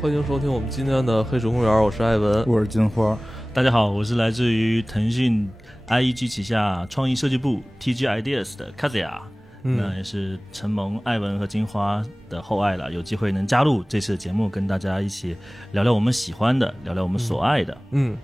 欢迎收听我们今天的《黑水公园》，我是艾文，我是金花。大家好，我是来自于腾讯 IEG 旗下创意设计部 TG Ideas 的 Kazuya，那也是承蒙艾文和金花的厚爱了，有机会能加入这次的节目，跟大家一起聊聊我们喜欢的，聊聊我们所爱的。嗯，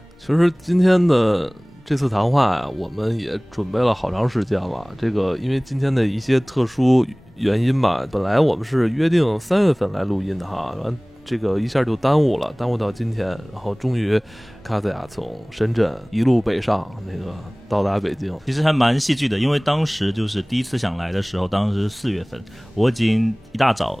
其实今天的这次谈话呀，我们也准备了好长时间了。这个因为今天的一些特殊原因吧，本来我们是约定三月份来录音的哈，完。这个一下就耽误了，耽误到今天，然后终于，卡斯亚从深圳一路北上，那个到达北京。其实还蛮戏剧的，因为当时就是第一次想来的时候，当时四月份，我已经一大早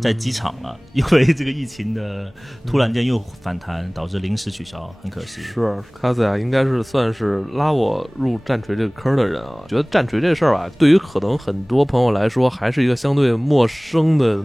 在机场了，因为这个疫情的突然间又反弹，导致临时取消，很可惜。是卡斯亚应该是算是拉我入战锤这个坑的人啊，觉得战锤这事儿吧，对于可能很多朋友来说，还是一个相对陌生的，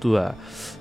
对。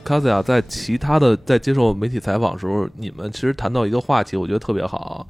卡斯亚在其他的在接受媒体采访的时候，你们其实谈到一个话题，我觉得特别好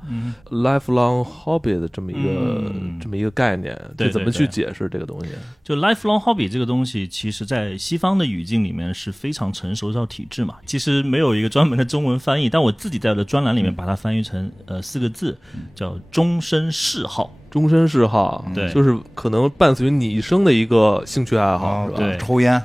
，lifelong hobby 的这么一个这么一个概念，对，怎么去解释这个东西？就 lifelong hobby 这个东西，其实在西方的语境里面是非常成熟的一套体制嘛。其实没有一个专门的中文翻译，但我自己在我的专栏里面把它翻译成呃四个字，叫终身嗜好。终身嗜好，对，就是可能伴随你一生的一个兴趣爱好，是吧？对，抽烟，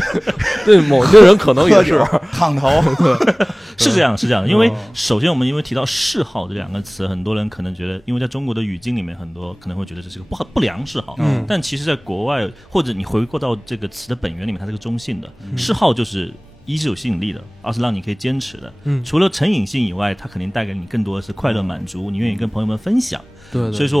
对，某些人可能也是烫头 是这样，是这样。因为首先我们因为提到嗜好这两个词，很多人可能觉得，因为在中国的语境里面，很多可能会觉得这是个不不良嗜好。嗯，但其实，在国外或者你回过到这个词的本源里面，它是个中性的。嗜好就是一是有吸引力的，二是让你可以坚持的。嗯，除了成瘾性以外，它肯定带给你更多的是快乐满足，你愿意跟朋友们分享。对，所以说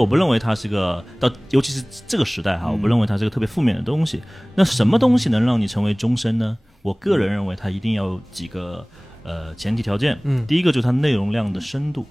我不认为它是个到，尤其是这个时代哈，我不认为它是个特别负面的东西。那什么东西能让你成为终身呢？我个人认为它一定要有几个呃前提条件。嗯，第一个就是它内容量的深度，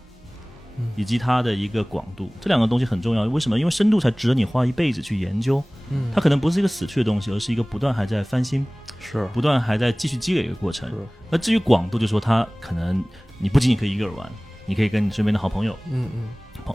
以及它的一个广度，这两个东西很重要。为什么？因为深度才值得你花一辈子去研究。嗯，它可能不是一个死去的东西，而是一个不断还在翻新，是不断还在继续积累一个过程。那至于广度，就说它可能你不仅仅可以一个人玩，你可以跟你身边的好朋友。嗯嗯。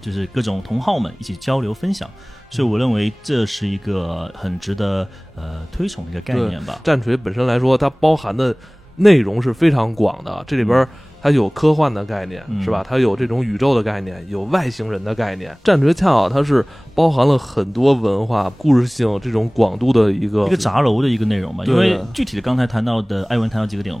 就是各种同好们一起交流分享，所以我认为这是一个很值得呃推崇的一个概念吧。战锤本身来说，它包含的内容是非常广的，这里边。它有科幻的概念，是吧？它有这种宇宙的概念，有外星人的概念。战锤恰好它是包含了很多文化、故事性这种广度的一个一个杂糅的一个内容吧。因为具体的刚才谈到的艾文谈到几个点，我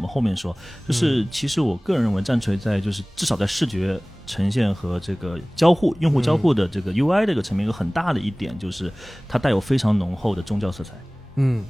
们后面说。就是其实我个人认为，战锤在就是至少在视觉呈现和这个交互、用户交互的这个 UI 这个层面，一个很大的一点就是它带有非常浓厚的宗教色彩。嗯。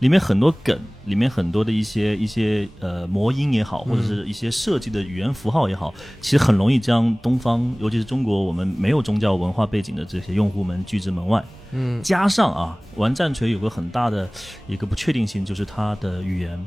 里面很多梗，里面很多的一些一些呃魔音也好，或者是一些设计的语言符号也好，其实很容易将东方，尤其是中国我们没有宗教文化背景的这些用户们拒之门外。嗯，加上啊，玩战锤有个很大的一个不确定性，就是它的语言。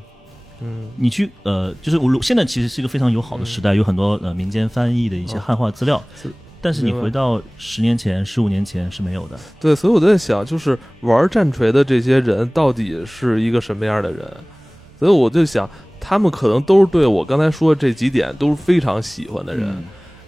嗯，你去呃，就是我现在其实是一个非常友好的时代，有很多呃民间翻译的一些汉化资料。但是你回到十年前、十五年前是没有的。对，所以我在想，就是玩战锤的这些人到底是一个什么样的人？所以我就想，他们可能都是对我刚才说的这几点都是非常喜欢的人。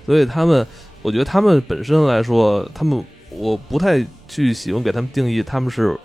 所以他们，我觉得他们本身来说，他们我不太去喜欢给他们定义他们是。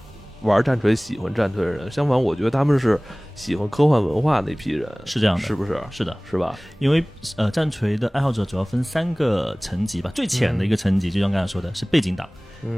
玩战锤、喜欢战锤的人，相反，我觉得他们是喜欢科幻文化那批人，是这样的，是不是？是的，是吧？因为呃，战锤的爱好者主要分三个层级吧。最浅的一个层级，就像刚才说的，是背景党，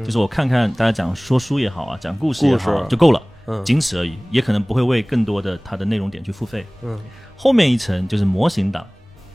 就是我看看大家讲说书也好啊，讲故事也好就够了，仅此而已，也可能不会为更多的它的内容点去付费。嗯，后面一层就是模型党。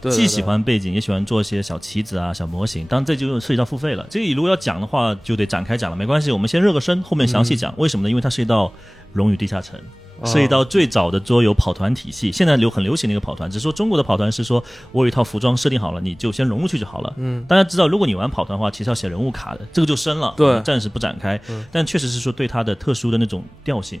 既喜欢背景，也喜欢做一些小棋子啊、小模型。当然，这就涉及到付费了。这里如果要讲的话，就得展开讲了。没关系，我们先热个身，后面详细讲。为什么呢？因为它涉及到《荣誉地下城》。涉及到最早的桌游跑团体系，现在流很流行的一个跑团，只是说中国的跑团是说我有一套服装设定好了，你就先融入去就好了。嗯，大家知道，如果你玩跑团的话，其实要写人物卡的，这个就深了。对，暂时不展开。嗯，但确实是说对它的特殊的那种调性，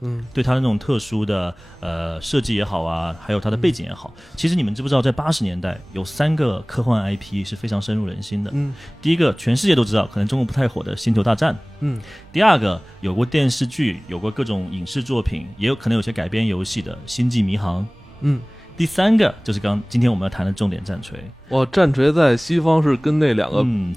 嗯，对它的那种特殊的呃设计也好啊，还有它的背景也好，其实你们知不知道，在八十年代有三个科幻 IP 是非常深入人心的。嗯，第一个全世界都知道，可能中国不太火的《星球大战》。嗯，第二个有过电视剧，有过各种影视作品，也有可能有些改编游戏的《星际迷航》。嗯，第三个就是刚今天我们要谈的重点战锤。哇，战锤在西方是跟那两个嗯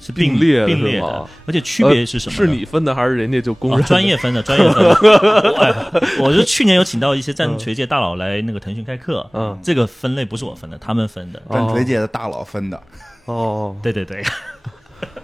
是并列并列的，而且区别是什么？是你分的还是人家就公认？专业分的，专业分的。我是去年有请到一些战锤界大佬来那个腾讯开课，嗯，这个分类不是我分的，他们分的，战锤界的大佬分的。哦，对对对，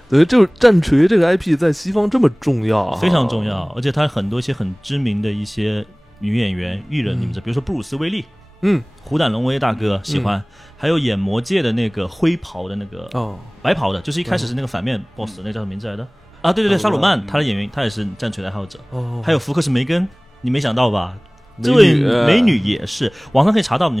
对，就是战锤这个 IP 在西方这么重要，非常重要，而且它很多一些很知名的一些女演员、艺人，你们知道，比如说布鲁斯威利。嗯，虎胆龙威大哥喜欢，还有演魔界的那个灰袍的那个哦，白袍的，就是一开始是那个反面 boss，那叫什么名字来的？啊，对对对，萨鲁曼，他的演员他也是战锤的爱好者。哦，还有福克斯梅根，你没想到吧？这位美女也是，网上可以查到，你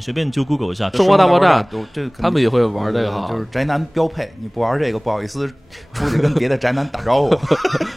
随便就 Google 一下《生活大爆炸》，这他们也会玩这个哈，就是宅男标配。你不玩这个，不好意思出去跟别的宅男打招呼。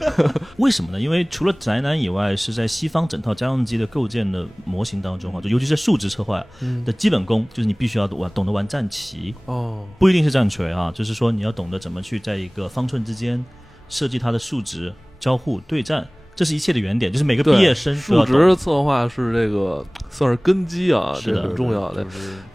为什么呢？因为除了宅男以外，是在西方整套家用机的构建的模型当中啊，就尤其是数值策划的基本功，就是你必须要玩，懂得玩战棋哦，不一定是战锤啊，就是说你要懂得怎么去在一个方寸之间设计它的数值交互对战。这是一切的原点，就是每个毕业生数值策划是这个算是根基啊，是很重要的。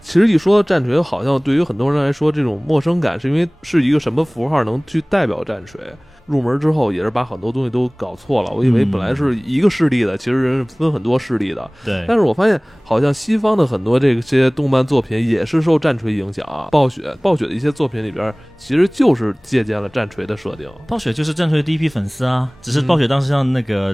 其实一说战锤，好像对于很多人来说，这种陌生感是因为是一个什么符号能去代表战锤。入门之后也是把很多东西都搞错了，我以为本来是一个势力的，其实人分很多势力的。对，但是我发现好像西方的很多这些动漫作品也是受战锤影响啊。暴雪，暴雪的一些作品里边其实就是借鉴了战锤的设定。暴雪就是战锤的第一批粉丝啊，只是暴雪当时向那个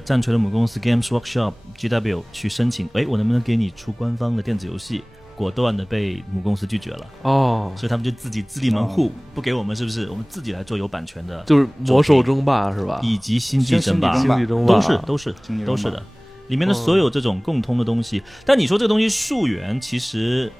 战锤的母公司 Games Workshop GW 去申请，哎，我能不能给你出官方的电子游戏？果断的被母公司拒绝了哦，所以他们就自己自立门户，不给我们，是不是？我们自己来做有版权的，就是魔兽争霸是吧？以及星际争霸，星际争霸都是都是都是的，里面的所有这种共通的东西。但你说这个东西溯源，其实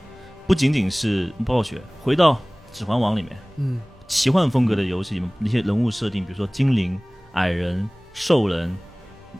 不仅仅是暴雪。回到《指环王》里面，嗯，奇幻风格的游戏里面那些人物设定，比如说精灵、矮人、兽人、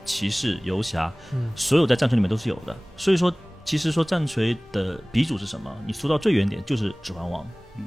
骑士、游侠，嗯，所有在战锤里面都是有的。所以说。其实说战锤的鼻祖是什么？你说到最远点就是《指环王》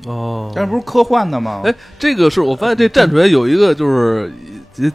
哦，但是不是科幻的吗？哎，这个是我发现这战锤有一个就是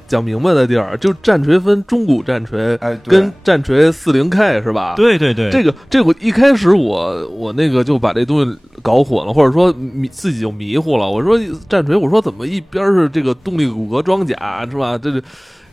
讲明白的地儿，就战锤分中古战锤，哎，跟战锤四零 K 是吧？对对对，这个这个一开始我我那个就把这东西搞混了，或者说迷自己就迷糊了。我说战锤，我说怎么一边是这个动力骨骼装甲是吧？这是。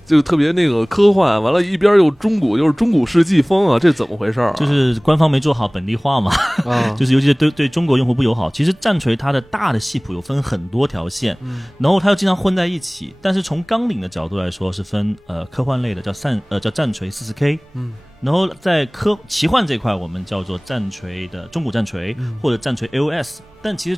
就特别那个科幻，完了，一边又中古，又是中古世纪风啊，这怎么回事儿？就是官方没做好本地化嘛，就是尤其是对对中国用户不友好。其实战锤它的大的系谱有分很多条线，然后它又经常混在一起。但是从纲领的角度来说，是分呃科幻类的叫战呃叫战锤四十 K，嗯，然后在科奇幻这块，我们叫做战锤的中古战锤或者战锤 AOS。但其实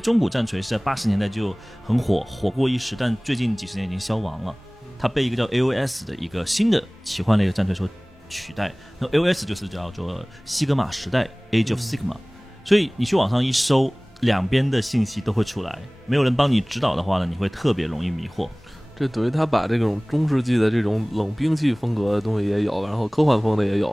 中古战锤是在八十年代就很火，火过一时，但最近几十年已经消亡了。它被一个叫 AOS 的一个新的奇幻类的战队所取代。那 AOS 就是叫做西格玛时代 （Age of Sigma）。所以你去网上一搜，两边的信息都会出来。没有人帮你指导的话呢，你会特别容易迷惑。这等于他把这种中世纪的这种冷兵器风格的东西也有，然后科幻风的也有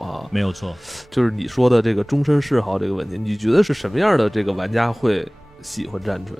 哈。没有错，就是你说的这个终身嗜好这个问题，你觉得是什么样的这个玩家会喜欢战锤？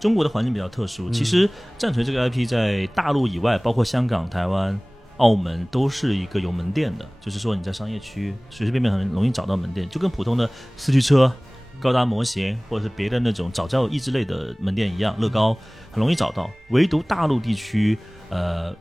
中国的环境比较特殊，其实战锤这个 IP 在大陆以外，包括香港、台湾、澳门，都是一个有门店的。就是说你在商业区随随便便很容易找到门店，就跟普通的四驱车、高达模型或者是别的那种早教益智类的门店一样，乐高很容易找到。唯独大陆地区，呃，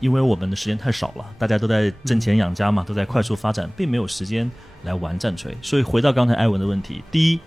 因为我们的时间太少了，大家都在挣钱养家嘛，都在快速发展，并没有时间来玩战锤。所以回到刚才艾文的问题，第一，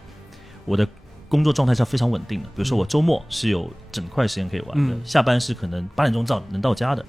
我的。工作状态是非常稳定的，比如说我周末是有整块时间可以玩的，下班是可能八点钟到能到家的。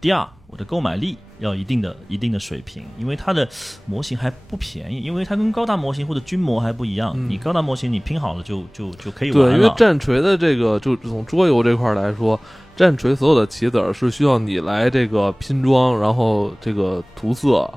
第二，我的购买力要一定的一定的水平，因为它的模型还不便宜，因为它跟高达模型或者军模还不一样。你高达模型你拼好了就就就可以玩了。对，因为战锤的这个就从桌游这块来说，战锤所有的棋子是需要你来这个拼装，然后这个涂色。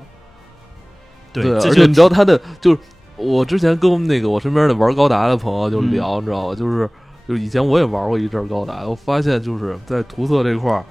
对，而且你知道它的就是。我之前跟那个我身边的玩高达的朋友就聊，你知道吗？就是就是以前我也玩过一阵高达，我发现就是在涂色这块儿，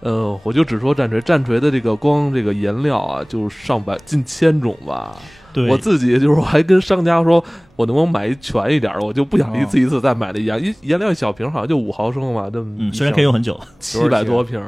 呃，我就只说战锤，战锤的这个光这个颜料啊，就是上百近千种吧。对，我自己就是还跟商家说，我能不能买一全一点？我就不想一次一次再买那颜，一颜料小瓶好像就五毫升嘛，这嗯，虽然可以用很久，七百多瓶，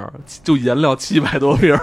就颜料七百多瓶。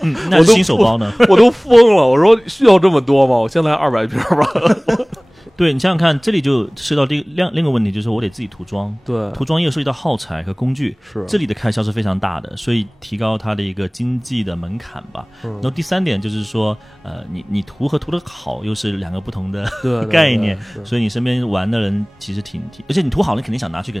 嗯，那新手包呢，我都疯了。我说需要这么多吗？我先来二百瓶吧。对你想想看，这里就涉及到第另另一个问题，就是我得自己涂装，对，涂装又涉及到耗材和工具，是这里的开销是非常大的，所以提高它的一个经济的门槛吧。嗯然后第三点就是说，呃，你你涂和涂的好又是两个不同的 概念，对所以你身边玩的人其实挺挺，而且你涂好了，你肯定想拿去给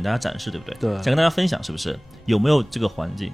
大家展示，对不对？对想跟大家分享是不是？有没有这个环境？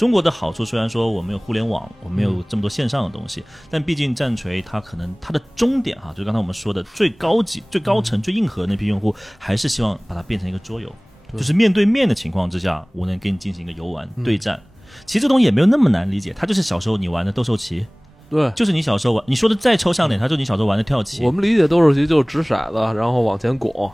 中国的好处虽然说我们有互联网，我们有这么多线上的东西，但毕竟战锤它可能它的终点哈、就刚才我们说的最高级、最高层、最硬核的那批用户，还是希望把它变成一个桌游，就是面对面的情况之下，我能跟你进行一个游玩、嗯。对战。其实这东西也没有那么难理解，它就是小时候你玩的斗兽棋，对。就是你小时候玩，你说的再抽象点，它就是你小时候玩的跳棋。我们理解斗兽棋就是掷骰子，然后往前拱，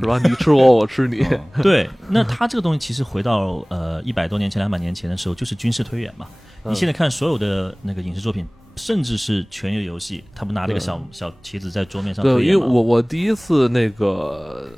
是吧？你吃我，我吃你。嗯 对，那它这个东西其实回到呃一百多年前、两百年前的时候，就是军事推演嘛。你嗯现在看所有的那个影视作品，甚至是权力游戏，他们拿那个小小棋子在桌面上对，因为。我我第一次那个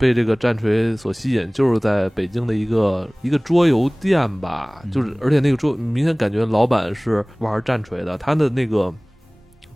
被这个战锤所吸引，就是在北京的一个一个桌游店吧，嗯就是而且那个桌明显感觉老板是玩战锤的，他的那个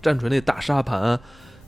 战锤那大沙盘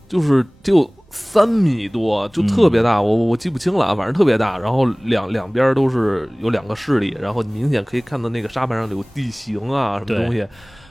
就是就三米多，就特别大，我我我记不清了啊，反正特别大，然后两两边都是有两个势力，然后明显可以看到那个沙盘上有地形啊什么东西，然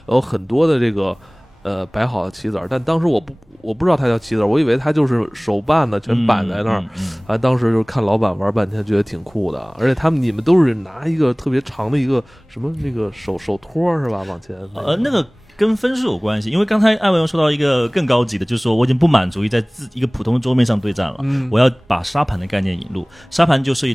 后很多的这个。呃，摆好的棋子儿，但当时我不我不知道它叫棋子儿，我以为它就是手办的，全摆在那儿。啊，当时就是看老板玩半天，觉得挺酷的。而且他们你们都是拿一个特别长的一个什么那个手手托是吧？往前呃，那个跟分数有关系，因为刚才艾文又说到一个更高级的，就是说我已经不满足于在自一个普通的桌面上对战了，嗯我要把沙盘的概念引入。沙盘就涉及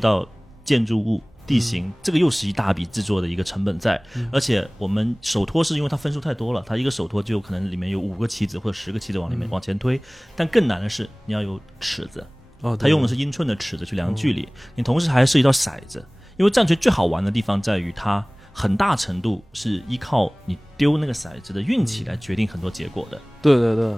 到建筑物、地形，这个又是一大笔制作的一个成本在。而且我们手托是因为它分数太多了，它一个手托就有可能里面有五个棋子或者十个棋子往里面、往前推。但更难的是你要有尺子，哦，它用的是英寸的尺子去量距离，你同时还涉及到骰子，因为战锤最好玩的地方在于它很大程度是依靠你丢那个骰子的运气来决定很多结果的。对对对，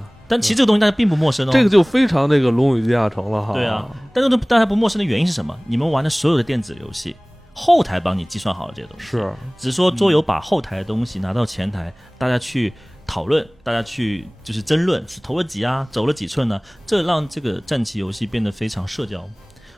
但其实这个东西大家并不陌生哦。这个就非常那个《龙与地下城》了哈。对啊，但是大家不陌生的原因是什么？你们玩的所有的电子游戏，后台帮你计算好了这些东西，是只是说桌游把后台的东西拿到前台，大家去讨论，大家去就是争论是投了几啊，走了几寸呢？这让这个战棋游戏变得非常社交。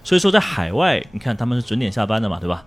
所以说，在海外，你看他们是准点下班的嘛，对吧？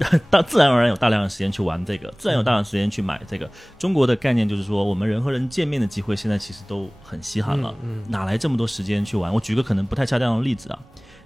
大自然而然有大量的时间去玩这个，自然有大量的时间去买这个。中国的概念就是说，我们人和人见面的机会现在其实都很稀罕了，嗯哪来这么多时间去玩？我举个可能不太恰当的例子啊，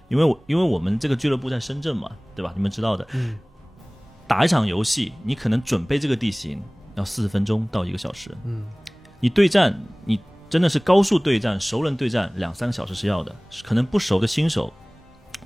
因为我因为我们这个俱乐部在深圳嘛，对吧？你们知道的，嗯。打一场游戏，你可能准备这个地形要四十分钟到一个小时，嗯。你对战，你真的是高速对战、熟人对战，两三个小时是要的，可能不熟的新手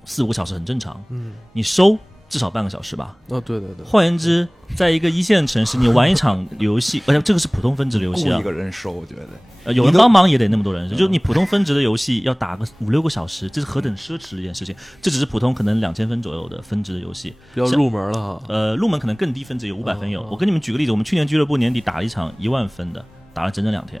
四五个小时很正常，嗯，你收至少半个小时吧。哦对对对，换言之，在一个一线城市，你玩一场游戏，而 且这个是普通分值的游戏啊一，个人收，我觉得呃，有人帮忙也得那么多人，就是你普通分值的游戏要打个五六个小时，这是何等奢侈的一件事情。这只是普通可能两千分左右的分值的游戏，比较入门了哈。呃，入门可能更低分值有五百分有。哦我跟你们举个例子，我们去年俱乐部年底打了一场一万分的，打了整整两天，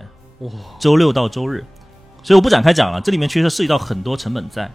哇，周六到周日，所以我不展开讲了，这里面确实涉及到很多成本在。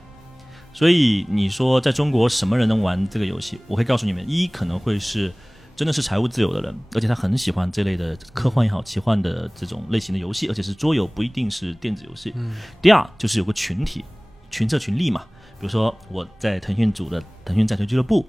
所以你说在中国什么人能玩这个游戏？我可以告诉你们，一可能会是真的是财务自由的人，而且他很喜欢这类的科幻也好、奇幻的这种类型的游戏，而且是桌游，不一定是电子游戏。嗯第二就是有个群体，群策群力嘛。比如说我在腾讯组的腾讯战锤俱乐部，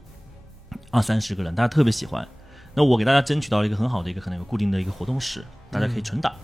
二三十个人，大家特别喜欢。那我给大家争取到了一个很好的一个可能有固定的一个活动室，大家可以纯打。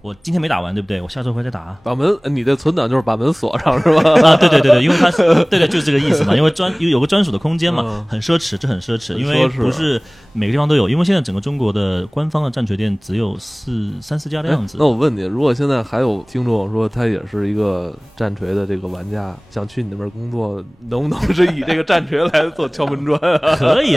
我今天没打完，对不对？我下周回来再打啊。把门，你的存档就是把门锁上是吧？啊，对对对对，因为它对对，就是这个意思嘛。因为专有有个专属的空间嘛嗯，很奢侈，这很奢侈，因为不是每个地方都有。因为现在整个中国的官方的战锤店只有四三四家的样子哎那。我问你，如果现在还有听众说他也是一个战锤的这个玩家，想去你那边工作，能不能是以这个战锤来做敲门砖啊？可以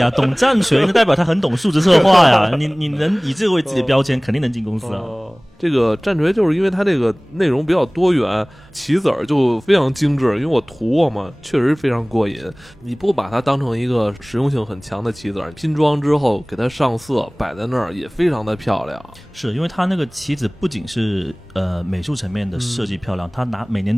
啊，懂战锤，那代表他很懂数值策划呀。你你能以这个为自己的标签，肯定能进公司啊。哦，这个战锤就是因为它这个内容比较多元，棋子儿就非常精致。因为我涂过嘛，确实非常过瘾。你不把它当成一个实用性很强的棋子儿，拼装之后给它上色，摆在那儿也非常的漂亮。是因为它那个棋子不仅是呃美术层面的设计漂亮，它拿每年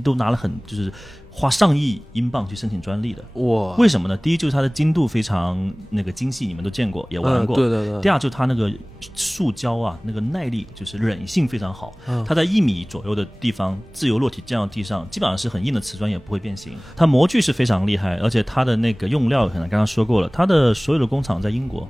都拿了很就是花上亿英镑去申请专利的。哇，为什么呢？第一就是它的精度非常那个精细，你们都见过也玩过。对对对。第二就是它那个塑胶啊，那个耐力就是韧性非常好。嗯。它在一米左右的地方自由落体降到地上，基本上是很硬的瓷砖也不会变形。它模具是非常厉害，而且它的那个用料可能刚刚说过了，它的所有的工厂在英国。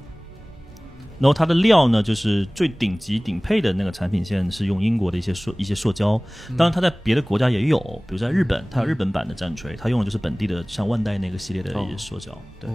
然后它的料呢，就是最顶级顶配的那个产品线是用英国的一些塑一些塑胶，当然它在别的国家也有，比如在日本，它有日本版的战锤，它用的就是本地的像万代那个系列的一些塑胶，对，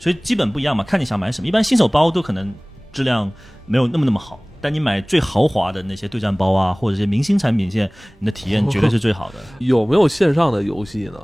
所以基本不一样嘛，看你想买什么。一般新手包都可能质量没有那么那么好，但你买最豪华的那些对战包啊，或者一些明星产品线，你的体验绝对是最好的。有没有线上的游戏呢？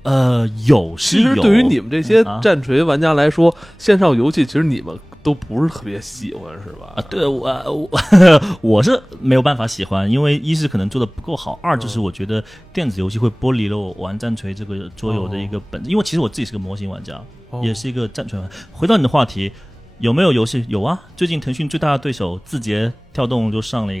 呃，有是有。其实对于你们这些战锤玩家来说，线上游戏其实你们。都不是特别喜欢是吧？啊，对我我 我是没有办法喜欢，因为一是可能做的不够好，二就是我觉得电子游戏会剥离了我玩战锤这个桌游的一个本质。因为其实我自己是个模型玩家，也是一个战锤玩。回到你的话题，有没有游戏？有啊，最近腾讯最大的对手字节跳动就上了一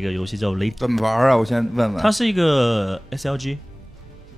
个游戏叫《雷》，怎么玩啊？我先问问。它是一个 SLG，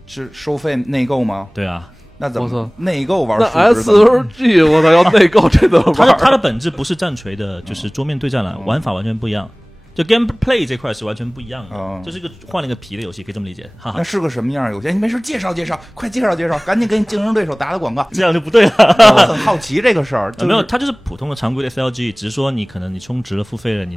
是收费内购吗？对啊。那怎么内购玩？那 S O G 我操，要内购 这怎么玩？它的它的本质不是战锤的，就是桌面对战了，玩法完全不一样。就 gameplay 这块是完全不一样的，就是一个换了一个皮的游戏，可以这么理解。哈，那是个什么样游戏？你没事介绍介绍，快介绍介绍，赶紧给你竞争对手打打广告。这样就不对了。我很好奇这个事儿。没有，它就是普通的常规的 S L G，只是说你可能你充值了付费了，你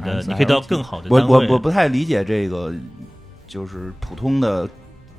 的你可以得到更好的。我我我不太理解这个，就是普通的。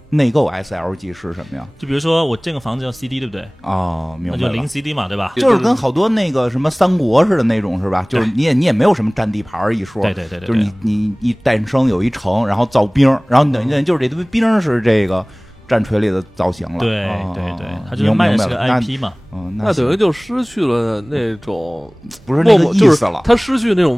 内购 SLG 是什么呀？就比如说我建个房子叫 CD，对不对？哦，明白那就零 CD 嘛，对吧？就是跟好多那个什么三国似的那种，是吧？就是你也你也没有什么占地盘一说，对对对对，就是你你一诞生有一城，然后造兵，然后等于就是这堆兵是这个。战锤里的造型了，对对对，他就是卖的是个 IP 嘛，嗯，那等于就失去了那种不是那个意思了，他失去那种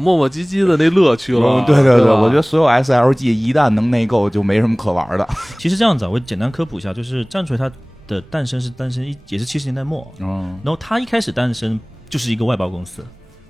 磨磨唧唧的那乐趣了。对对对，我觉得所有 SLG 一旦能内购，就没什么可玩的。其实这样子，我简单科普一下，就是战锤它的诞生是诞生一也是七十年代末，嗯，然后它一开始诞生就是一个外包公司，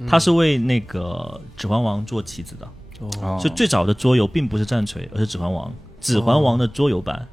它是为那个指环王做棋子的，哦，所以最早的桌游并不是战锤，而是指环王，指环王的桌游版。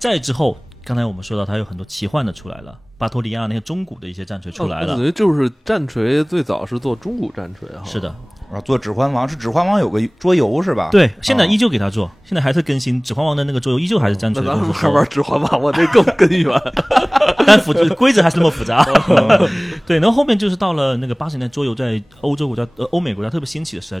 再之后，刚才我们说到，它有很多奇幻的出来了，巴托利亚那些中古的一些战锤出来了。等于就是战锤最早是做中古战锤哈。是的，啊，做指环王是指环王有个桌游是吧？对，现在依旧给他做，现在还是更新指环王的那个桌游，依旧还是战锤。咱们还玩指环王，我这更根源，但复规则还是那么复杂。对，然后后面就是到了那个八十年代桌游在欧洲国家、呃欧美国家特别兴起的时代，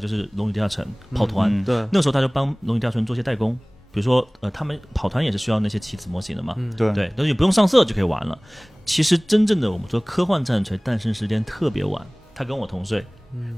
就是龙与地下城跑团。对，那个时候他就帮龙与地下城做些代工。比如说，呃，他们跑团也是需要那些棋子模型的嘛，对对，但是不用上色就可以玩了。其实真正的我们说科幻战锤诞生时间特别晚，他跟我同岁，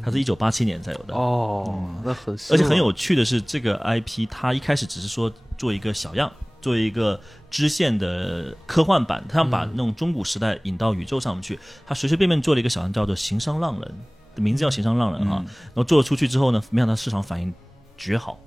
他是一九八七年才有的。哦，那很，而且很有趣的是，这个 IP 它一开始只是说做一个小样，做一个支线的科幻版，他想把那种中古时代引到宇宙上面去，他随随便便做了一个小样，叫做《行商浪人》，名字叫《行商浪人》哈。然后做了出去之后呢，没想到市场反应绝好，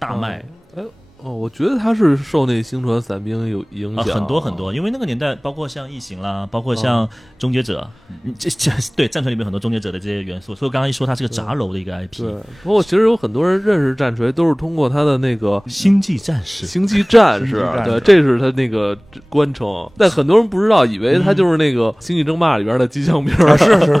大卖。哎。哦，我觉得他是受那星船伞兵有影响很多很多，因为那个年代，包括像异形啦，包括像终结者，这这对战锤里面很多终结者的这些元素。所以我刚刚一说，它是个杂糅的一个 IP。对，不过其实有很多人认识战锤，都是通过他的那个星际战士。星际战士，对，这是他那个官称。但很多人不知道，以为他就是那个星际争霸里边的机枪兵。是是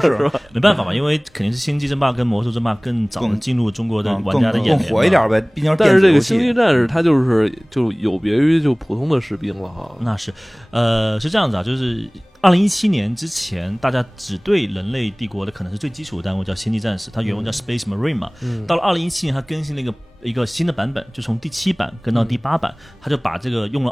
是，没办法嘛，因为肯定是星际争霸跟魔兽争霸更早的进入中国的玩家的眼帘，火一点呗。毕竟，但是这个星际战士他就。就是就有别于就普通的士兵了哈，那是，呃，是这样子啊，就是二零一七年之前，大家只对人类帝国的可能是最基础的单位叫星际战士，它原文叫 Space Marine 嘛。嗯到了二零一七年，它更新了一个一个新的版本，就从第七版跟到第八版，它就把这个用了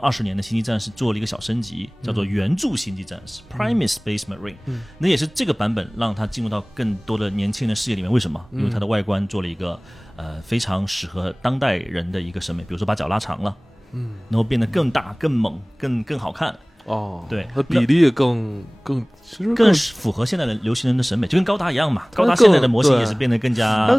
二十年的星际战士做了一个小升级，叫做原著星际战士 Prime Space Marine。那也是这个版本让它进入到更多的年轻人视野里面。为什么？因为它的外观做了一个。呃，非常适合当代人的一个审美，比如说把脚拉长了，嗯，然后变得更大、更猛、更更好看。哦，对，它比例更更其实更符合现在的流行人的审美，就跟高达一样嘛。高达现在的模型也是变得更加，它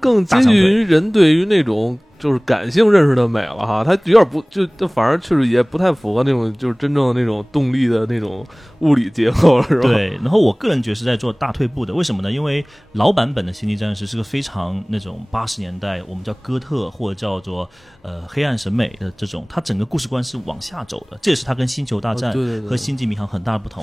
更接近于人对于那种就是感性认识的美了哈，它有点不就就反而确实也不太符合那种就是真正的那种动力的那种物理结构了，是吧？对。然后我个人觉得是在做大退步的，为什么呢？因为老版本的《星际战士》是个非常那种八十年代我们叫哥特或者叫做呃黑暗审美的这种，它整个故事观是往下走的，这也是它跟《星球大战》和《星际迷航》很大的不同。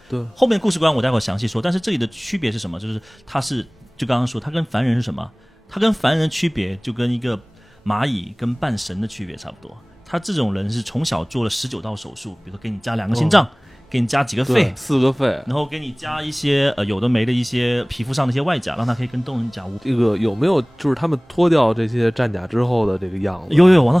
对，后面故事观我待会儿详细说，但是这里的区别是什么？就是它是就刚刚说，它跟凡人是什么？它跟凡人的区别就跟一个。蚂蚁跟半神的区别差不多，他这种人是从小做了十九道手术，比如说给你加两个心脏，给你加几个肺，四个肺，然后给你加一些呃有的没的一些皮肤上的一些外甲，让他可以跟动人甲物。这个有没有就是他们脱掉这些战甲之后的这个样子？有有网上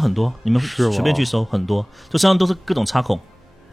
很多，你们随便去搜，很多，就身上都是各种插孔，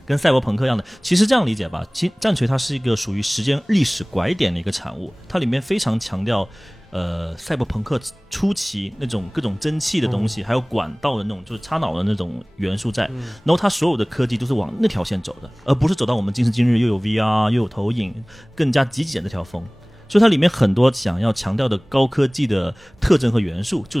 跟赛博朋克一样的。其实这样理解吧，其战锤它是一个属于时间历史拐点的一个产物，它里面非常强调。呃，赛博朋克初期那种各种蒸汽的东西，还有管道的那种，就是插脑的那种元素在。然后它所有的科技都是往那条线走的，而不是走到我们今时今日又有 VR 又有投影，更加极简这条风。所以它里面很多想要强调的高科技的特征和元素，就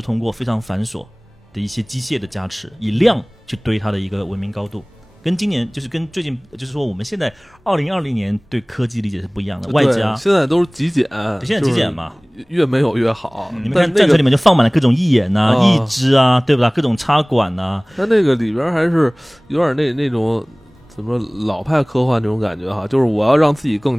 通过非常繁琐的一些机械的加持，以量去堆它的一个文明高度。跟今年就是跟最近就是说我们现在二零二零年对科技理解是不一样的，外加现在都是极简，现在极简嘛，越没有越好。你们看战车里面就放满了各种义眼呐、义肢啊，对不对？各种插管呐。它那个里边还是有点那那种怎么老派科幻那种感觉哈，就是我要让自己更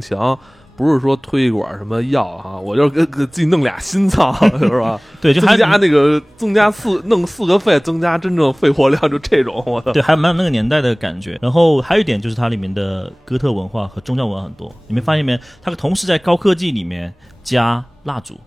强。不是说推一管什么药哈，我就给给自己弄俩心脏 是吧？对，就增加那个增加四弄四个肺，增加真正肺活量，就这种。我对，还蛮有那个年代的感觉。然后还有一点就是它里面的哥特文化和宗教文化很多，你没发现没？它同时在高科技里面加蜡烛，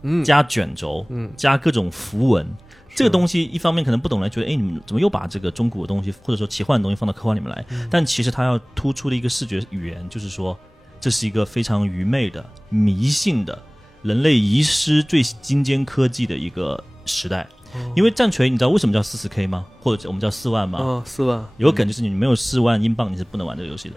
嗯，加卷轴，嗯，加各种符文。这个东西一方面可能不懂来觉得，哎，你们怎么又把这个中古的东西或者说奇幻的东西放到科幻里面来？但其实它要突出的一个视觉语言就是说。这是一个非常愚昧的、迷信的，人类遗失最精尖科技的一个时代。因为战锤，你知道为什么叫四十 K 吗？或者我们叫四万吗？嗯，四万。有个梗就是你没有四万英镑，你是不能玩这个游戏的。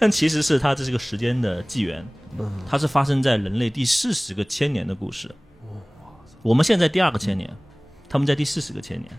但其实是它这是个时间的纪元，它是发生在人类第四十个千年的故事。我们现在第二个千年，他们在第四十个千年。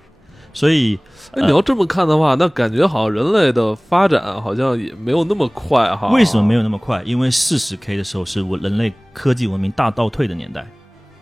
所以，哎，你要这么看的话，那感觉好像人类的发展好像也没有那么快哈。为什么没有那么快？因为四十 K 的时候是我人类科技文明大倒退的年代。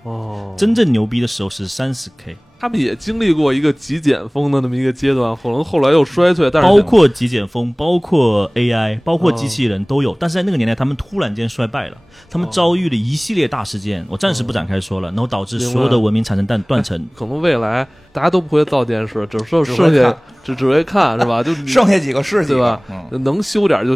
哦，真正牛逼的时候是三十 K。他们也经历过一个极简风的那么一个阶段，可能后来又衰退。但是包括极简风，包括 AI，包括机器人都有。但是在那个年代，他们突然间衰败了，他们遭遇了一系列大事件，我暂时不展开说了，然后导致所有的文明产生断断层。可能未来大家都不会造电视，只剩剩下只 只会看是吧？就剩下几个是对吧？能修点就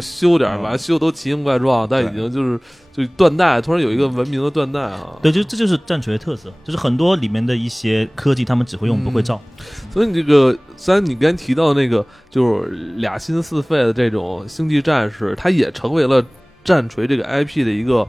修点，反正修都奇形怪状，但已经就是。就断代，突然有一个文明的断代啊！对，就这就是战锤的特色，就是很多里面的一些科技，他们只会用不会造。所以你这个，虽然你刚才提到那个，就是俩心四肺的这种星际战士，它也成为了战锤这个 IP 的一个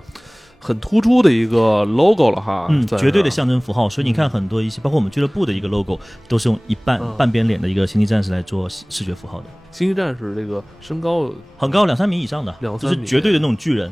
很突出的一个 logo 了哈。嗯，绝对的象征符号。所以你看，很多一些，包括我们俱乐部的一个 logo，都是用一半半边脸的一个星际战士来做视觉符号的。星际战士这个身高很高，两三米以上的，两就是绝对的那种巨人。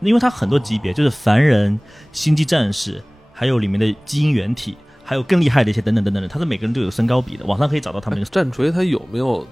因为它很多级别，就是凡人、星际战士，还有里面的基因原体，还有更厉害的一些等等等等的，它是每个人都有身高比的，网上可以找到他们。战锤它有没有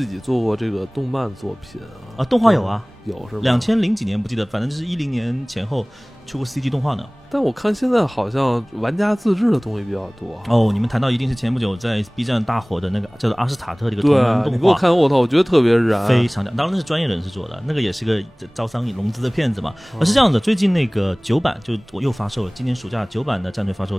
自己做过这个动漫作品啊？啊，动画有啊，有是吧？两千零几年不记得，反正就是一零年前后。出过 CG 动画呢，但我看现在好像玩家自制的东西比较多哦。你们谈到一定是前不久在 B 站大火的那个叫做阿斯塔特这个动画，你给我看我操，我觉得特别燃，非常的，当然那是专业人士做的，那个也是个招商融资的骗子嘛。而是这样的，最近那个九版就我又发售了，今年暑假九版的战队发售，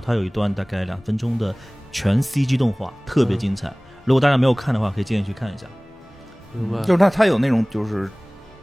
它有一段大概两分钟的全 CG 动画，特别精彩。如果大家没有看的话，可以建议去看一下。明白，就是他他有那种就是。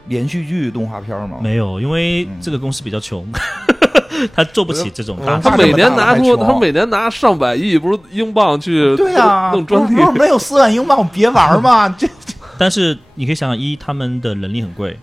连续剧动画片吗？没有，因为这个公司比较穷，他做不起这种。他每年拿出，他每年拿上百亿，不是英镑去对呀弄专利，不是没有四万英镑别玩嘛？这。但是你可以想想，一他们的人力很贵，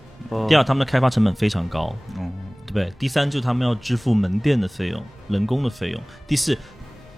第二他们的开发成本非常高，嗯对不对？第三就是他们要支付门店的费用、人工的费用。第四，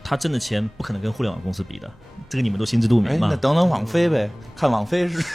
他挣的钱不可能跟互联网公司比的，这个你们都心知肚明嘛。那等等网飞呗，看网飞是。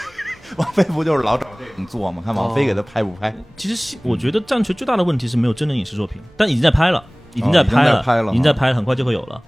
王菲不就是老找这种做吗？看王菲给他拍不拍？其实我觉得战锤最大的问题是没有真人影视作品，但已经在拍了，已经在拍了，已经在拍了，很快就会有了。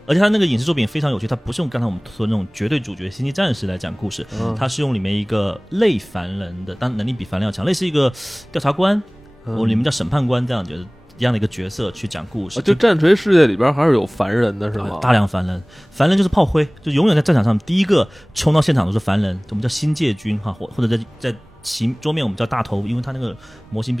而且他那个影视作品非常有趣，他不是用刚才我们说的那种绝对主角星际战士来讲故事，嗯他是用里面一个类凡人的，但能力比凡人要强，类似一个调查官，我里面叫审判官这样觉得一样的一个角色去讲故事，啊就战锤世界里边还是有凡人的是吗？大量凡人，凡人就是炮灰，就永远在战场上第一个冲到现场都是凡人，我们叫新界军哈，或或者在在旗桌面我们叫大头，因为他那个模型比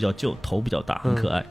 较旧，头比较大，很可爱。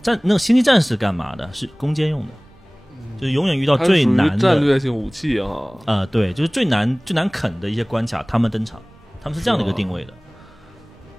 战那个星际战士干嘛的？是攻坚用的，就是永远遇到最难的，战略性武器啊。呃，对，就是最难最难啃的一些关卡，他们登场，他们是这样的一个定位的。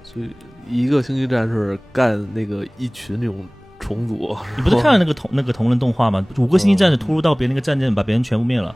所以一个星际战士干那个一群那种重组，你不是看了那个同那个同人动画吗？五个星际战士突入到别人那个战舰，把别人全部灭了。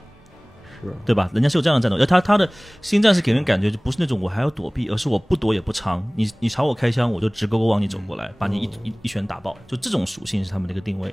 是对吧？人家是有这样的战斗，而他他的星战士给人感觉就不是那种我还要躲避，而是我不躲也不藏，你你朝我开枪，我就直勾勾往你走过来，把你一一一拳打爆，就这种属性是他们的一个定位。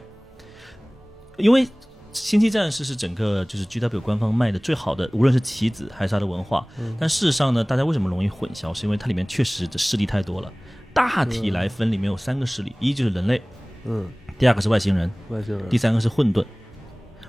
因为星际战士是整个就是 G W 官方卖的最好的，无论是棋子还是它的文化，但事实上呢，大家为什么容易混淆？是因为它里面确实的势力太多了。大体来分，里面有三个势力，一就是人类，嗯，第二个是外星人，外星人第三个是混沌。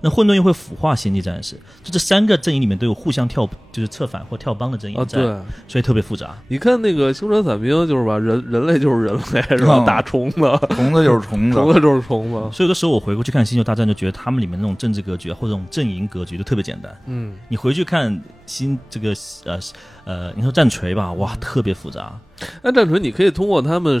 那混沌又会腐化星际战士，就这三个阵营里面都有互相跳，就是策反或跳帮的阵营啊，对，所以特别复杂。你看那个星船伞兵，就是吧，人 人类就是人类是吧？嗯打虫子，虫子就是虫子，虫子就是虫子，所以有的时候我回过去看《星球大战》，就觉得他们里面那种政治格局啊或者这种阵营格局就特别简单。嗯，你回去看新这个呃呃，你说战锤吧，哇，特别复杂。那战锤你可以通过他们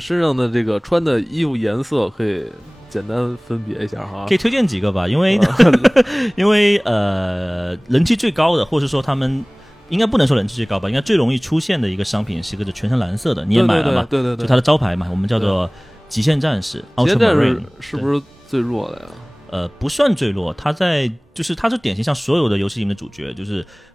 身上的这个穿的衣服颜色，可以简单分别一下哈可。以推荐几个吧，因为 因为呃人气最高的，或者说他们应该不能说人气最高吧，应该最容易出现的一个商品是一个全身蓝色的，你也买了吧？对对对对，就它的招牌嘛，我们叫做极限战士。极限战士是不是最弱的呀？呃，不算坠落，他在就是他是典型像所有的游戏里面的主角，就是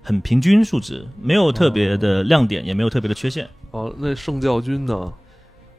很平均数值，没有特别的亮点，也没有特别的缺陷。哦，那圣教军呢？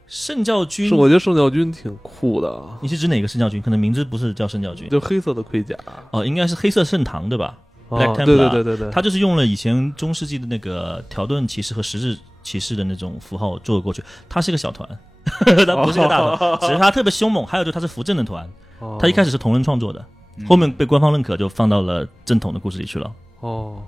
圣教军是，我觉得圣教军挺酷的，你是指哪个圣教军？可能名字不是叫圣教军，就黑色的盔甲。哦，应该是黑色圣堂对吧？哦 Black 对对对对对，它就是用了以前中世纪的那个条顿骑士和十字骑士的那种符号做了过去。他是一个小团，他不是一个大团，只是他特别凶猛。还有就是他是扶正的团，哦它一开始是同人创作的，后面被官方认可，就放到了正统的故事里去了。哦。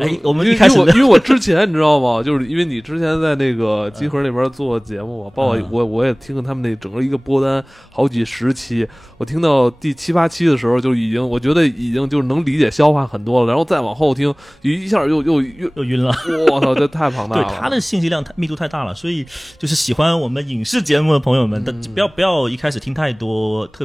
哎我们因为一开始因为我因为我之前你知道吗？就是因为你之前在那个集合那边做节目嘛，包括嗯我我也听了他们那整个一个播单好几十期，我听到第七八期的时候就已经，我觉得已经就是能理解消化很多了，然后再往后听，一下又又又，又晕了，我操，这太庞大对了。它的信息量太密度太大了，所以就是喜欢我们影视节目的朋友们，嗯不要不要一开始听太多特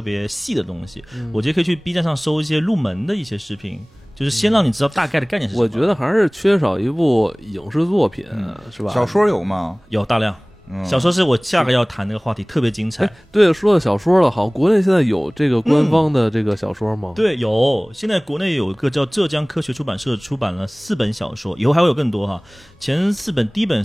别细的东西，嗯我觉得可以去 B 站上搜一些入门的一些视频，就是先让你知道大概的概念是什么。我觉得还是缺少一部影视作品，嗯是吧？小说有吗？有大量嗯小说是我下个要谈那个话题，特别精彩哎。，对，说到小说了，好像国内现在有这个官方的这个小说吗？，对，有现在国内有一个叫浙江科学出版社出版了四本小说，以后还会有更多哈。前四本，第一本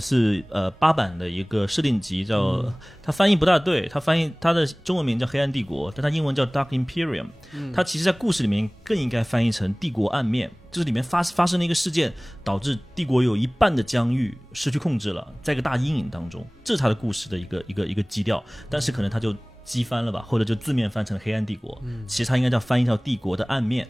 是呃八版的一个设定集，叫、它翻译不大对，它翻译它的中文名叫《黑暗帝国》，但它英文叫《Dark Imperium》。它其实，在故事里面更应该翻译成“帝国暗面”，就是里面发发生了一个事件，导致帝国有一半的疆域失去控制了，在一个大阴影当中，这是他的故事的一个一个一个基调。但是可能他就机翻了吧，或者就字面翻成了“黑暗帝国”，其实他应该叫翻译叫“帝国的暗面”，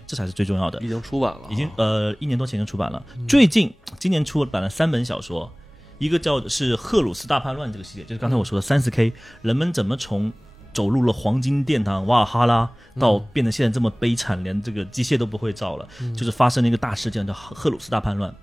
这才是最重要的。已经出版了，已经呃一年多前就出版了，最近今年出版了三本小说，一个叫是赫鲁斯大叛乱这个系列，就是刚才我说的三十 K，人们怎么从走入了黄金殿堂瓦尔哈拉，到变得现在这么悲惨，连这个机械都不会造了，就是发生了一个大事件叫赫赫鲁斯大叛乱。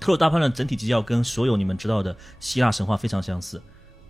赫鲁大叛乱整体基调跟所有你们知道的希腊神话非常相似，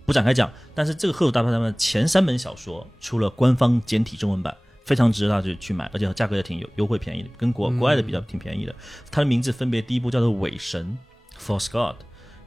不展开讲。但是这个赫鲁大叛乱前三本小说出了官方简体中文版，非常值得大家去买，而且价格也挺优优惠便宜的，跟国国外的比较挺便宜的。它的名字分别第一部叫做伪神 （False God），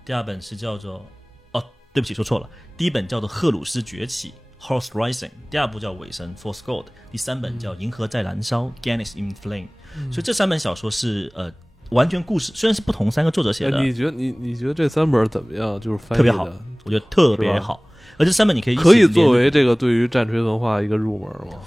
第二本是叫做哦，对不起说错了，第一本叫做赫鲁斯崛起 （Horse Rising），第二部叫尾神 （False God），第三本叫银河在燃烧 （Ganis in Flame）。所以这三本小说是呃完全故事，虽然是不同三个作者写的，哎你觉得你你觉得这三本怎么样？就是翻译特别好的我觉得特别好。而这三本你可以可以作为这个对于战锤文化一个入门吗？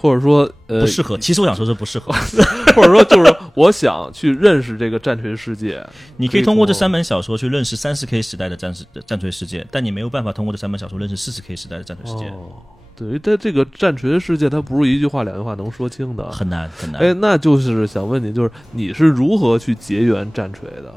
或者说，呃不，适合。其实我想说是不适合。或者说就是我想去认识这个战锤世界，你可以通过这三本小说去认识三十 K 时代的战士战锤世界，但你没有办法通过这三本小说认识四十 K 时代的战锤世界。哦，对，在这个战锤的世界，它不是一句话两句话能说清的，很难很难。哎，那就是想问你，就是你是如何去结缘战锤的？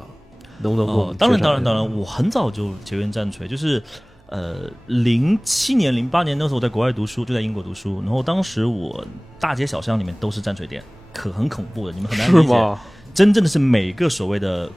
能不能？哦，当然当然当然，我很早就结缘战锤，就是呃，零七年零八年那时候我在国外读书，就在英国读书，然后当时我大街小巷里面都是战锤店，可很恐怖的，你们很难理解。真正的是每个所谓的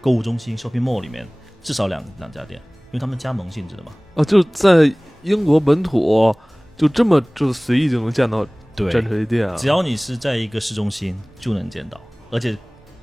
购物中心 shopping mall 里面至少两两家店，因为他们加盟性质的嘛。哦，就在英国本土就这么就随意就能见到战锤店啊！只要你是在一个市中心就能见到，而且。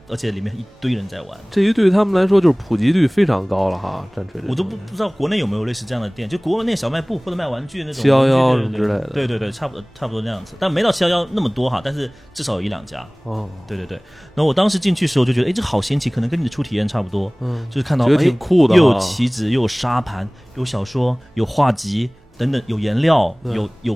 而且里面一堆人在玩，这一对于他们来说就是普及率非常高了哈。战锤，我都不不知道国内有没有类似这样的店，就国内小卖部或者卖玩具那种七幺幺之类的。对对对，差不多差不多那样子，但没到七幺幺那么多哈，但是至少有一两家。哦，对对对。然后我当时进去时候就觉得，哎，这好新奇，可能跟你的初体验差不多。嗯，就是看到觉得挺酷的，又有棋子，又有沙盘，有小说，有画集等等，有颜料，有有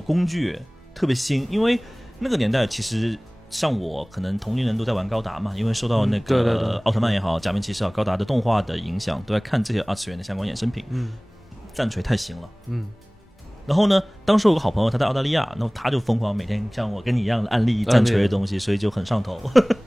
工具，特别新。因为那个年代其实。像我可能同龄人都在玩高达嘛，因为受到那个奥特曼也好、假面骑士啊、高达的动画的影响，都在看这些二次元的相关衍生品。嗯，战锤太新了。嗯。然后呢？当时有个好朋友，他在澳大利亚，然后他就疯狂每天像我跟你一样的案例战锤的东西，所以就很上头。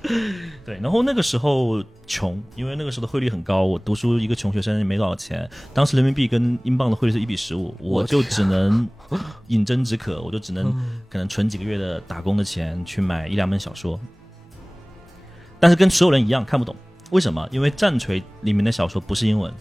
对，然后那个时候穷，因为那个时候的汇率很高，我读书一个穷学生也没多少钱。当时人民币跟英镑的汇率是一比十五，我就只能饮鸩止渴，我就只能可能存几个月的打工的钱去买一两本小说。但是跟所有人一样看不懂，为什么？因为战锤里面的小说不是英文。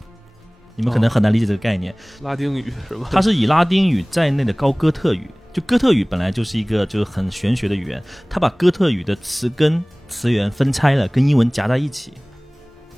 你们可能很难理解这个概念，拉丁语是吧？它是以拉丁语在内的高哥特语，就哥特语本来就是一个就是很玄学的语言，它把哥特语的词根词源分拆了，跟英文夹在一起。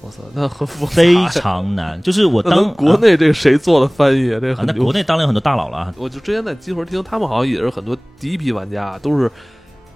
我操，那很复杂，非常难。就是我当国内这个谁做的翻译？这那国内当然有很多大佬了。我就之前在集合听，他们好像也是很多第一批玩家，都是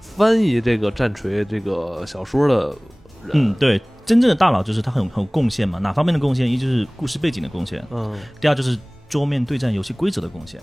翻译这个战锤这个小说的人。嗯，对。真正的大佬就是他很很有贡献嘛？哪方面的贡献？一就是故事背景的贡献，嗯，第二就是桌面对战游戏规则的贡献。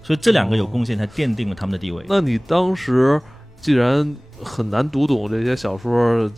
所以这两个有贡献，才奠定了他们的地位。那你当时既然很难读懂这些小说，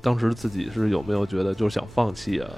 当时自己是有没有觉得就是想放弃啊？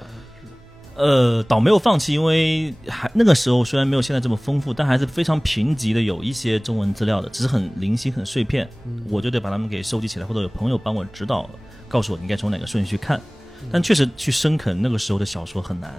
呃，倒没有放弃，因为还那个时候虽然没有现在这么丰富，但还是非常贫瘠的有一些中文资料的，只是很零星、很碎片，我就得把它们给收集起来，或者有朋友帮我指导，告诉我应该从哪个顺序去看。但确实去深啃那个时候的小说很难，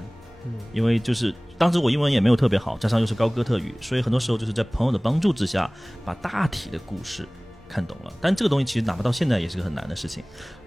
嗯，因为就是当时我英文也没有特别好，加上又是高哥特语，所以很多时候就是在朋友的帮助之下，把大体的故事看懂了。但这个东西其实哪怕到现在也是个很难的事情。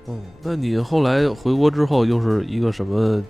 哦，那你后来回国之后又是一个什么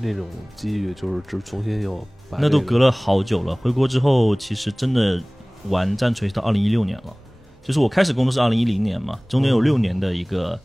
那种机遇？就是只重新又那都隔了好久了。回国之后，其实真的玩战锤到二零一六年了，就是我开始工作是二零一零年嘛，中间有六年的一个。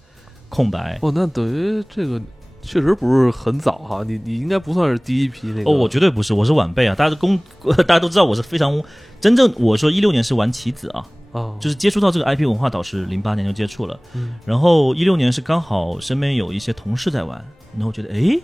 空白哦，那等于这个确实不是很早哈，你你应该不算是第一批那个哦，我绝对不是，我是晚辈啊，大家都公 大家都知道我是非常真正我说一六年是玩棋子啊，哦，就是接触到这个 IP 文化导师零八年就接触了，嗯，然后一六年是刚好身边有一些同事在玩，然后觉得哎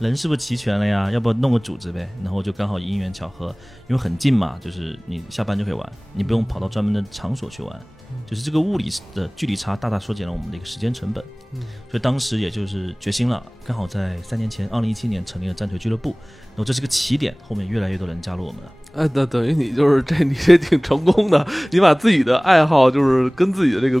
人是不是齐全了呀？要不要弄个组织呗？然后就刚好因缘巧合，因为很近嘛，就是你下班就可以玩，你不用跑到专门的场所去玩。就是这个物理的距离差大大缩减了我们的一个时间成本，嗯，所以当时也就是决心了，刚好在三年前，二零一七年成立了战锤俱乐部，那么这是个起点，后面越来越多人加入我们了。哎，等等于你就是这，你这挺成功的，你把自己的爱好就是跟自己的这个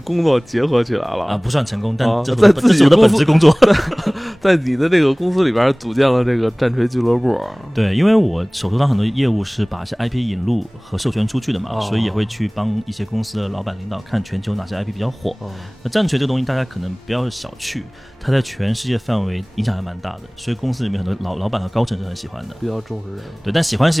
工作结合起来了啊，不算成功，但这在自己的本职工作，在你的这个公司里边组建了这个战锤俱乐部。对，因为我手头上很多业务是把一些 IP 引入和授权出去的嘛，所以也会去帮一些公司的老板领导看全球哪些 IP 比较火。那战锤这个东西大家可能不要小觑，它在全世界范围影响还蛮大的，所以公司里面很多老老板和高层是很喜欢的，比较重视这个。对，但喜欢是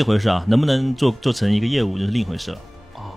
一回事啊，能不能？做做成一个业务就是另一回事了啊，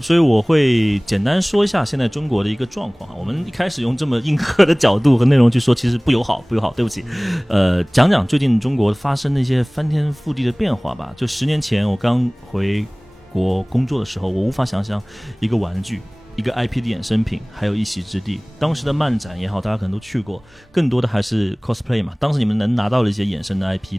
所以我会简单说一下现在中国的一个状况啊。我们一开始用这么硬核的角度和内容去说，其实不友好，不友好，对不起。呃，讲讲最近中国发生的一些翻天覆地的变化吧。就十年前我刚回国工作的时候，我无法想象一个玩具。一个 IP 的衍生品，还有一席之地。当时的漫展也好，大家可能都去过，更多的还是 cosplay 嘛。当时你们能拿到的一些衍生的 IP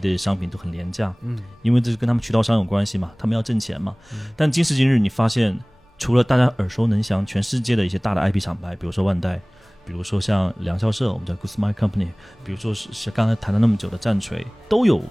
的商品都很廉价，嗯，因为这是跟他们渠道商有关系嘛，他们要挣钱嘛。但今时今日，你发现除了大家耳熟能详，全世界的一些大的 IP 厂牌，比如说万代，比如说像梁校社，我们叫 Good Smile Company，比如说是刚才谈了那么久的战锤，都有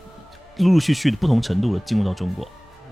陆陆续续的不同程度的进入到中国。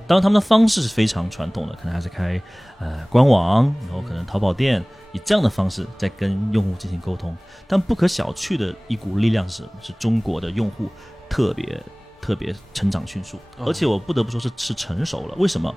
当然他们的方式是非常传统的，可能还是开呃官网，然后可能淘宝店，以这样的方式在跟用户进行沟通。但不可小觑的一股力量是，是中国的用户特别特别成长迅速，而且我不得不说是是成熟了。为什么？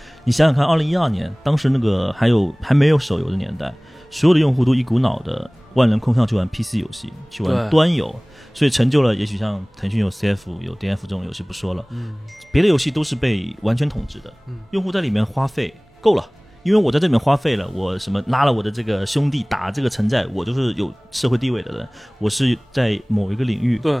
你想想看，二零一二年当时那个还有还没有手游的年代，所有的用户都一股脑的万人空巷去玩 PC 游戏，去玩端游，所以成就了也许像腾讯有 CF 有 DF 这种游戏不说了，嗯，别的游戏都是被完全统治的，嗯，用户在里面花费够了，因为我在这里面花费了，我什么拉了我的这个兄弟打这个城寨，我就是有社会地位的人，我是在某一个领域对。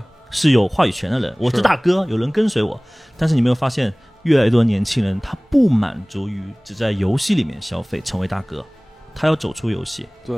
是有话语权的人，我是大哥，有人跟随我，但是你没有发现？越来越多年轻人，他不满足于只在游戏里面消费成为大哥，他要走出游戏。对，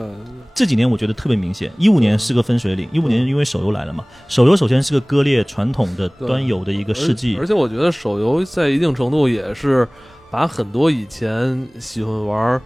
这几年我觉得特别明显。一五年是个分水岭，一五年因为手游来了嘛，手游首先是个割裂传统的端游的一个世纪。而且我觉得手游在一定程度也是把很多以前喜欢玩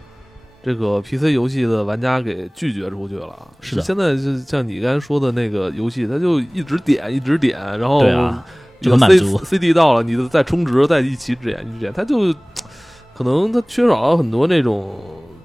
这个 PC 游戏的玩家给拒绝出去了。是的，现在就像你刚才说的那个游戏，他就一直点一直点，然后啊。就满足 C D 到了，你再充值，再一起点一点，他就 可能他缺少了很多那种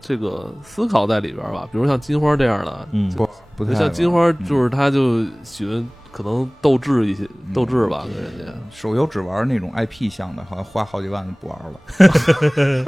这个思考在里边吧。比如像金花这样的，嗯，不不像金花，就是他就喜欢可能斗智一些，斗智吧，跟人家。手游只玩那种 I P 项的，好像花好几万不玩了。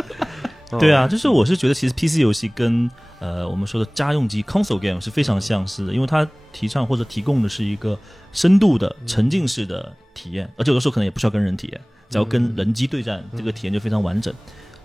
对啊，就是我是觉得其实 P C 游戏跟呃我们说的家用机 console game 是非常相似的，因为它提倡或者提供的是一个深度的沉浸式的。体验，而且有的时候可能也不需要跟人体验，只要跟人机对战，这个体验就非常完整。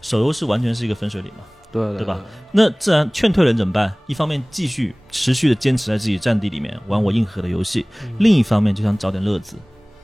手游是完全是一个分水岭嘛，对对吧？那自然劝退人怎么办？一方面继续持续的坚持在自己战地里面玩我硬核的游戏，另一方面就想找点乐子，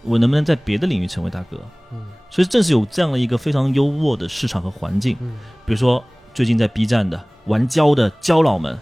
我能不能在别的领域成为大哥？嗯，所以正是有这样的一个非常优渥的市场和环境，比如说最近在 B 站的玩胶的胶佬们，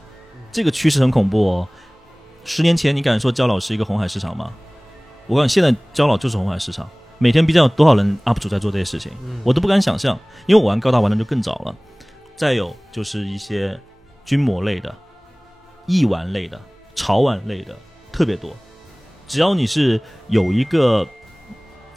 这个趋势很恐怖哦。十年前你敢说胶佬是一个红海市场吗？我讲现在焦老就是红海市场，每天 B 站有多少人 UP 主在做这些事情，我都不敢想象。因为我玩高达玩的就更早了。再有就是一些军模类的、易玩类的、潮玩类的特别多。只要你是有一个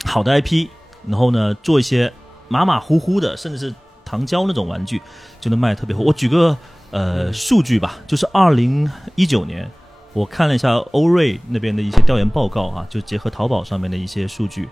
好的 IP，然后呢做一些马马虎虎的，甚至是糖胶那种玩具，就能卖特别火。我举个呃数据吧，就是二零一九年。我看了一下欧瑞那边的一些调研报告啊，就结合淘宝上面的一些数据，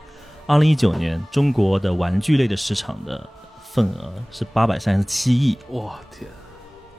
二零一九年中国的玩具类的市场的份额是八百三十七亿。哇天，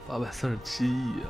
八百三十七亿啊！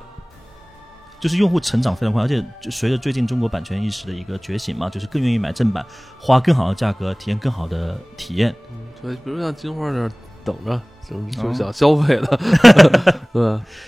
就是用户成长非常快，而且随着最近中国版权意识的一个觉醒嘛，就是更愿意买正版，花更好的价格体验更好的体验。嗯，对，比如像金花那儿等着，就是就想消费的，对，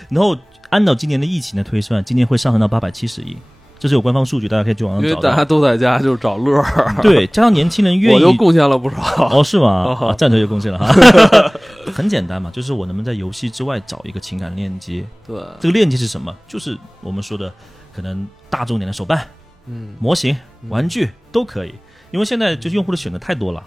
然后。按照今年的疫情的推算，今年会上升到八百七十亿，这是有官方数据，大家可以去网上找。因为大家都在家，就是找乐儿。对，加上年轻人愿意，我就贡献了不少。哦，是吗？战锤就贡献了哈。很简单嘛，就是我能不能在游戏之外找一个情感链接？对，这个链接是什么？就是我们说的可能大众点的手办、嗯，模型、玩具都可以。因为现在就是用户的选择太多了。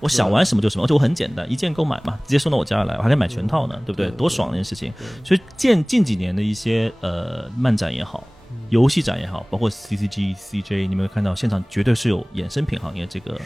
我想玩什么就什么，而且我很简单，一键购买嘛，直接送到我家来，我还可以买全套呢，对不对？多爽的一件事情！所以近近几年的一些呃漫展也好，游戏展也好，包括 CCG、CJ，你们会看到现场绝对是有衍生品行业这个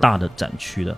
大的展区的。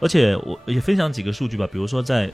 而且我也分享几个数据吧，比如说在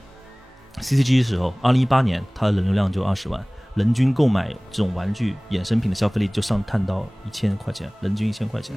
CCG 的时候，二零一八年它的人流量就二十万，人均购买这种玩具衍生品的消费力就上探到一千块钱，人均一千块钱。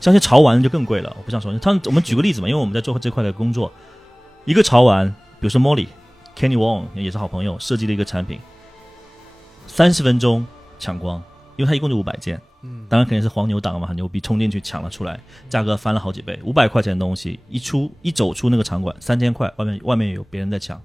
像些潮玩就更贵了，我不想说。他我们举个例子嘛，因为我们在做这块的工作，一个潮玩，比如说 Molly、Kenny Wong 也是好朋友设计的一个产品，三十分钟抢光，因为它一共就五百件，嗯，当然肯定是黄牛党嘛，很牛逼，冲进去抢了出来，价格翻了好几倍，五百块钱的东西一出一走出那个场馆，三千块，外面外面有别人在抢，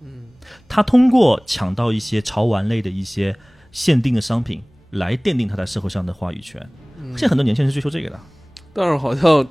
嗯，他通过抢到一些潮玩类的一些限定的商品，来奠定他在社会上的话语权，现在很多年轻人是追求这个的。但是好像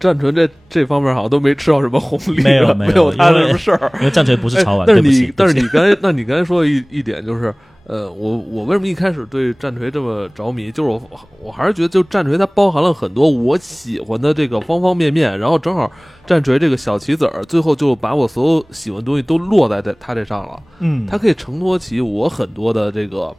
战锤这这方面好像都没吃到什么红利，没有 没有他什么事儿。因为战锤不是潮玩，但是你 但是你刚才那你刚才说的一一点就是，呃，我我为什么一开始对战锤这么着迷？就是我我还是觉得，就战锤它包含了很多我喜欢的这个方方面面，然后正好战锤这个小棋子儿，最后就把我所有喜欢的东西都落在在它这上了。嗯，它可以承托起我很多的这个。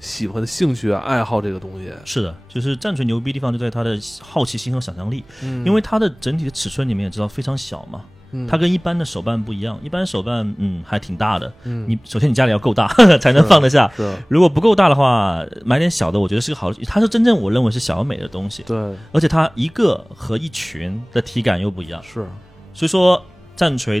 喜欢的兴趣啊，爱好这个东西是的，就是战锤牛逼地方就在它的好奇心和想象力，因为它的整体的尺寸你们也知道非常小嘛，它跟一般的手办不一样，一般手办嗯还挺大的，嗯，你首先你家里要够大 才能放得下，是如果不够大的话，买点小的，我觉得是个好，它是真正我认为是小而美的东西，对。而且它一个和一群的体感又不一样，是，所以说战锤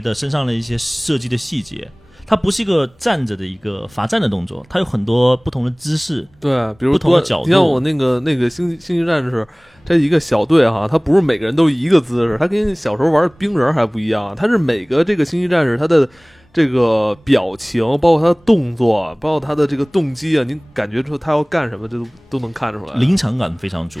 的身上的一些设计的细节。它不是一个站着的一个罚站的动作，它有很多不同的姿势。对，比如不同的角度你像我那个那个星星际战士，这一个小队哈，他不是每个人都一个姿势，他跟小时候玩冰人还不一样，他是每个这个星际战士他的这个表情，包括他的动作，包括他的这个动机啊，你感觉出他要干什么，这都都能看出来。临场感非常足，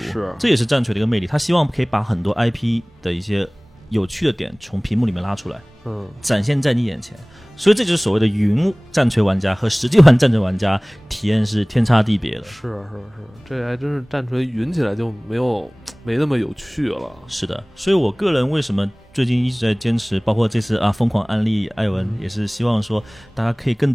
是这也是战锤的一个魅力。他希望可以把很多 IP 的一些有趣的点从屏幕里面拉出来，嗯，展现在你眼前。所以这就是所谓的云战锤玩家和实际玩战锤玩家体验是天差地别的。是是是，这还真是战锤云起来就没有没那么有趣了。是的，所以我个人为什么最近一直在坚持，包括这次啊疯狂安利艾文，也是希望说大家可以更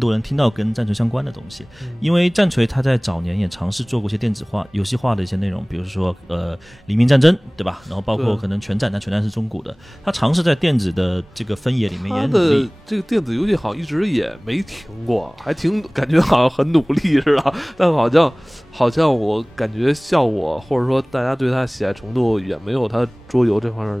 多人听到跟战锤相关的东西。因为战锤它在早年也尝试做过一些电子化、游戏化的一些内容，比如说呃黎明战争，对吧？然后包括可能全战，但全战是中古的，它尝试在电子的这个分野里面也他的努力。这个电子游戏好像一直也没停过，还挺感觉好像很努力似的，但好像好像我感觉效果或者说大家对它喜爱程度也没有它桌游这方面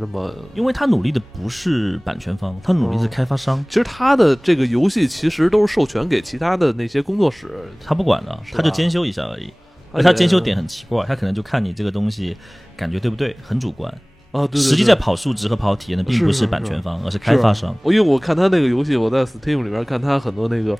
那么。因为他努力的不是版权方，他努力是哦开发商，其实他的这个游戏其实都是授权给其他的那些工作室，他不管的，他就监修一下而已。而他监修点很奇怪，他可能就看你这个东西感觉对不对，很主观。啊，对对对实际在跑数值和跑体验的并不是是版权方，而是开发商。我因为我看他那个游戏，我在 Steam 里边看他很多那个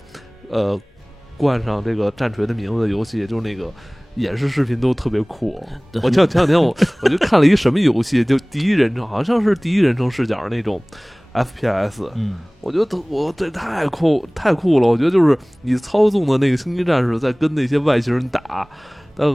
呃冠上这个战锤的名字的游戏，就是那个演示视频都特别酷。我前前两天我我就看了一什么游戏，就第一人称，好像是第一人称视角的那种 FPS，嗯，我觉得我这太酷太酷了。我觉得就是你操纵的那个星际战士在跟那些外星人打。但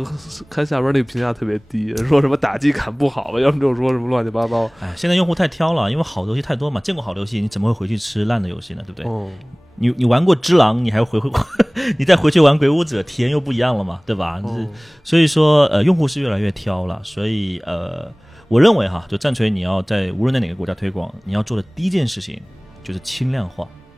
看下边那个评价特别低，说什么打击感不好吧，要么就是说什么乱七八糟。哎，现在用户太挑了，因为好的游戏太多嘛，见过好的游戏，你怎么会回去吃烂的游戏呢？对不对？嗯，你你玩过《只狼》，你还回回，你再回去玩《鬼武者》，体验又不一样了嘛，对吧？嗯所以说，呃，用户是越来越挑了，所以呃，我认为哈，就战锤你要在无论在哪个国家推广，你要做的第一件事情就是轻量化。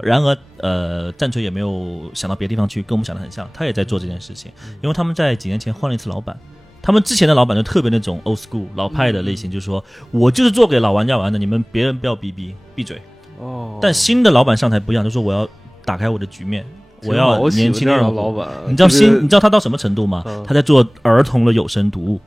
然而，呃，战锤也没有想到别的地方去，跟我们想的很像，他也在做这件事情，因为他们在几年前换了一次老板，他们之前的老板就特别那种 old school 老派的类型，就是说我就是做给老玩家玩的，你们别人不要逼逼闭嘴。哦，但新的老板上台不一样，就说我要打开我的局面，我要年轻的老板，你知道新，你知道他到什么程度吗？嗯他在做儿童的有声读物，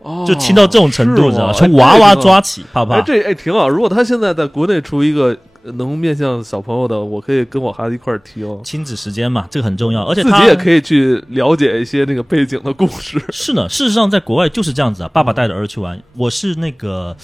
哦就轻到这种程度，你知道吗？从娃娃抓起，怕不？这哎挺好。如果他现在在国内出一个呃能面向小朋友的，我可以跟我孩子一块儿听，亲子时间嘛，这个很重要，而且他自己也可以去了解一些那个背景的故事。是呢，事实上在国外就是这样子啊，爸爸带着儿子去玩。我是那个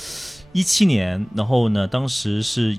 一七年，然后呢，当时是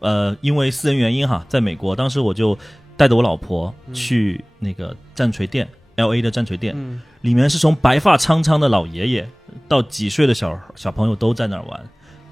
呃因为私人原因哈，在美国，当时我就带着我老婆去那个战锤店。L A 的战锤店、嗯，里面是从白发苍苍的老爷爷到几岁的小小朋友都在那儿玩，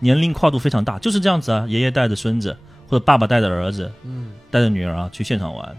年龄跨度非常大，就是这样子啊。爷爷带着孙子，或者爸爸带着儿子，嗯，带着女儿啊去现场玩。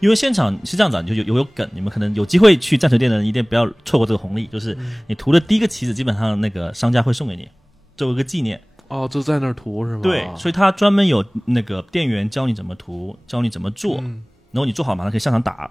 因为现场是这样子啊，就有有有梗，你们可能有机会去战锤店的人一定不要错过这个红利，就是你涂的第一个棋子，基本上那个商家会送给你，作为一个纪念。哦，就在那儿涂是吗？对，所以他专门有那个店员教你怎么涂，教你怎么做，嗯然后你做好马上可以上场打。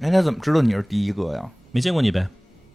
哎，他怎么知道你是第一个呀？没见过你呗？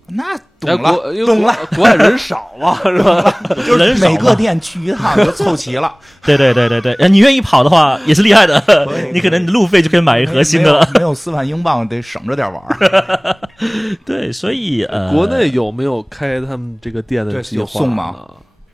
那哎懂国了，懂了，国外人少嘛，是吧？就是人每个店去一趟就凑齐了。对对对对对，呃你愿意跑的话也是厉害的，你可能你路费就可以买一盒新的了。没有没有四万英镑，得省着点玩儿。对，所以呃，国内有没有开他们这个店的计划有送吗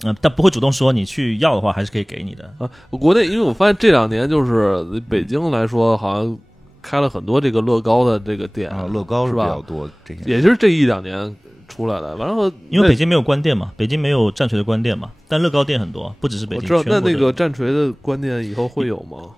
呢？呃，但不会主动说你去要的话，还是可以给你的。啊，国内因为我发现这两年就是北京来说，好像开了很多这个乐高的这个店啊，乐高是吧比较多这些。也就是这一两年出来的。然后因为北京没有关店嘛，北京没有战锤的关店嘛，但乐高店很多，不只是北京。我知道，那那个战锤的关店以后会有吗？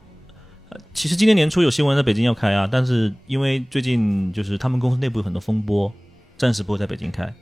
其实今年年初有新闻在北京要开啊，但是因为最近就是他们公司内部有很多风波，暂时不会在北京开。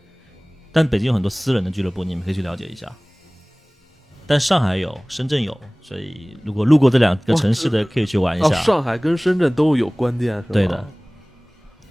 但北京有很多私人的俱乐部，你们可以去了解一下。但上海有，深圳有，所以如果路过这两个城市的，可以去玩一哦，下。上海跟深圳都有关店是吧？对的，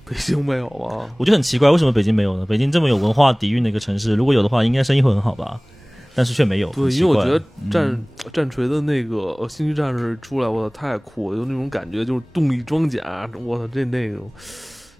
北京没有吗？我觉得很奇怪，为什么北京没有呢？北京这么有文化底蕴的一个城市，如果有的话，应该生意会很好吧？但是却没有。对，因为我觉得嗯战战锤的那个呃星际战士出来，我操，太酷了，就那种感觉，就是动力装甲，我操，这那种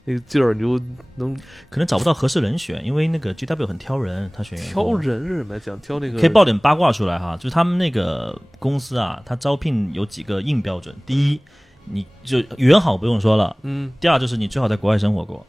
那个劲儿，你就能可能找不到合适人选，因为那个 GW 很挑人，他选员挑人是什么呀？讲挑那个可以爆点八卦出来哈，就是他们那个公司啊，他招聘有几个硬标准。第一，你就语言好不用说了；嗯，第二，就是你最好在国外生活过，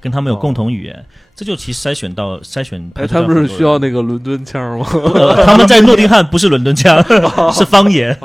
跟他们有共同语言，这就其实筛选到筛选。哎，他们是需要那个伦敦腔吗？呃，他们在诺丁汉不是伦敦腔，是方言。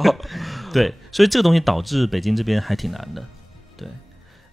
对，所以这个东西导致北京这边还挺难的。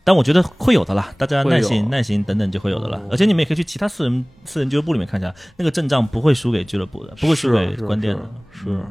对，但我觉得会有的啦，大家耐心、耐心等等就会有的了。哦而且你们也可以去其他私人私人俱乐部里面看一下，那个阵仗不会输给俱乐部的，不会输给是关店的。是嗯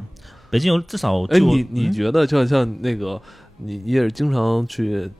北京有至少哎，你你嗯觉得就像那个你你也是经常去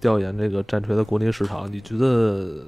调研这个战锤的国内市场，你觉得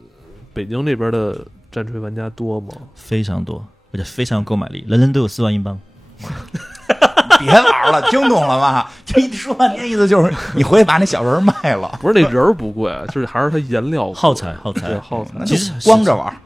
北京这边的战锤玩家多吗？非常多，而且非常有购买力，人人都有四万英镑。别玩了，听懂了吗？这一说半天意思就是你回去把那小人卖了，不是那人不贵，就是还是它颜料贵耗材耗材对耗材。那其实就光着玩儿，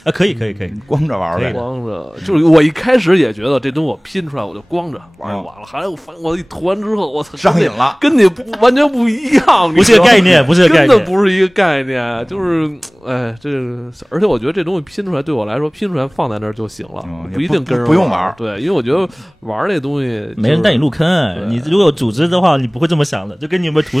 啊，可以可以可以，光着玩儿呗。光着，就是我一开始也觉得这东西我拼出来我就光着玩就完了，后来我发现我一涂完之后，我操，上瘾了，跟你不完全不一样，不是个概念，不是个概真的。不是一个概念，就是哎，这个，而且我觉得这东西拼出来对我来说，拼出来放在那儿就行了，嗯不一定跟人不不用玩儿对，因为我觉得玩儿这东西没人带你入入坑，你如果有组织的话，你不会这么想的，就跟你有没有图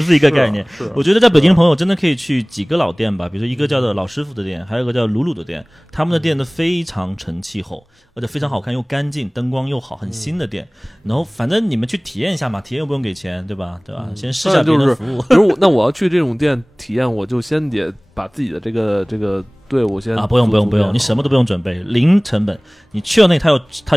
是一个概念。是我觉得在北京的朋友真的可以去几个老店吧，比如说一个叫做老师傅的店，还有一个叫鲁鲁的店，他们的店都非常成气候，而且非常好看又干净，灯光又好，很新的店。然后反正你们去体验一下嘛，体验又不用给钱，对吧？对吧？先试一下别人的服务比如果 那我要去这种店体验，我就先得把自己的这个这个队伍先啊，不用不用不用，你什么都不用准备，零成本。你去了那，他有他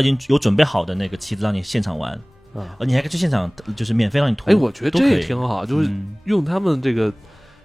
已经有准备好的那个棋子让你现场玩，啊。呃，你还可以去现场就是免费让你涂。哎，我觉得这都可以也挺好，就是嗯用他们这个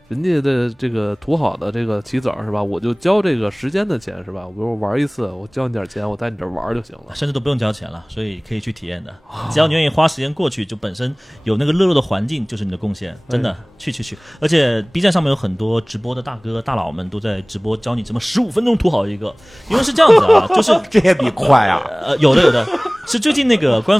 人家的这个涂好的这个棋子儿是吧？我就交这个时间的钱是吧？比如我玩一次，我交你点钱，我在你这玩就行了。甚至都不用交钱了，所以可以去体验的。只要你愿意花时间过去，就本身有那个热络的环境，就是你的贡献。真的，去去去！而且 B 站上面有很多直播的大哥大佬们都在直播教你怎么十五分钟涂好一个，因为是这样子啊，就是 这也比快啊！呃，有的有的，是最近那个官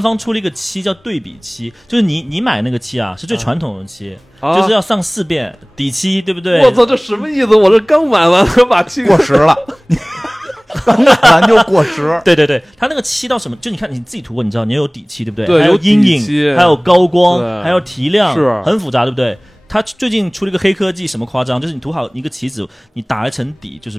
方出了一个漆叫对比漆，就是你你买那个漆啊，是最传统的漆，啊就是要上四遍底漆，对不对？我操，这什么意思？我这刚买完，把漆过时了，刚买完就过时。对对对，它那个漆到什么？就你看你自己涂过，你知道你有底漆，对不对？还对有阴影，漆还有高光，还有提亮，是很复杂，对不对？他最近出了一个黑科技，什么夸张？就是你涂好一个棋子，你打一层底，就是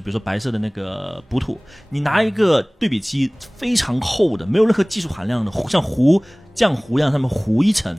比如说白色的那个补土，你拿一个对比漆，非常厚的，没有任何技术含量的，像糊浆糊一样，上面糊一层，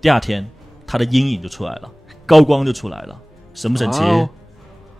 第二天它的阴影就出来了，高光就出来了，神不神奇？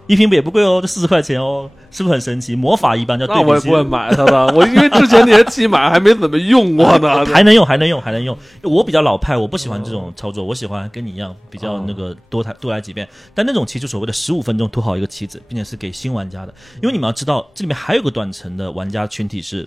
一瓶也不贵哦，就四十块钱哦，是不是很神奇？魔法一般叫对那我也不会买它的，我因为之前那些漆买还没怎么用过呢。还能用，还能用，还能用。我比较老派，我不喜欢这种操作，我喜欢跟你一样比较那个多来多来几遍。但那种棋就所谓的十五分钟涂好一个棋子，并且是给新玩家的，因为你们要知道，这里面还有个断层的玩家群体是，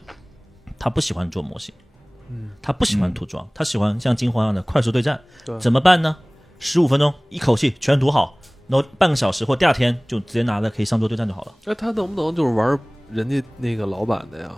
他不喜欢做模型，嗯，他不喜欢涂装，他喜欢像金黄一样的快速对战。对怎么办呢？十五分钟一口气全涂好，然后半个小时或第二天就直接拿着可以上桌对战就好了。哎，他能不能就是玩人家那个老板的呀？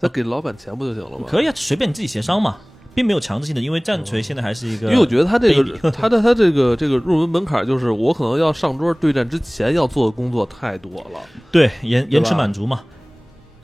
他给老板钱不就行了吗？可以啊，随便你自己协商嘛，并没有强制性的，因为战锤现在还是一个，因为我觉得他这个他的他这个这个入门门槛就是我可能要上桌对战之前要做的工作太多了。对延延迟满足嘛。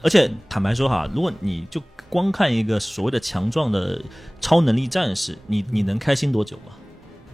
而且坦白说哈，如果你就光看一个所谓的强壮的超能力战士，你你能开心多久吗？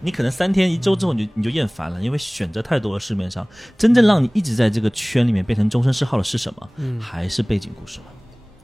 你可能三天一周之后你就你就厌烦了，因为选择太多了。市面上真正让你一直在这个圈里面变成终身嗜好的是什么？嗯，还是背景故事吗。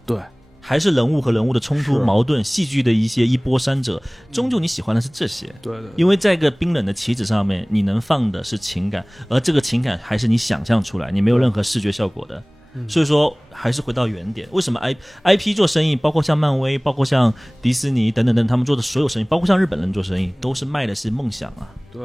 对，还是人物和人物的冲突、矛盾、戏剧的一些一波三折，终究你喜欢的是这些。对对，因为在一个冰冷的棋子上面，你能放的是情感，而这个情感还是你想象出来，你没有任何视觉效果的。嗯所以说，还是回到原点。为什么 I I P 做生意，包括像漫威，包括像迪士尼等等等，他们做的所有生意，包括像日本人做生意，都是卖的是梦想啊，对，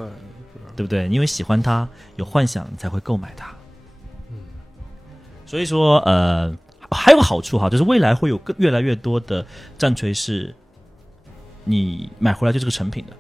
对不对？因为喜欢它，有幻想，你才会购买它。嗯所以说，呃，还有个好处哈，就是未来会有更越来越多的战锤是，你买回来就是个成品的。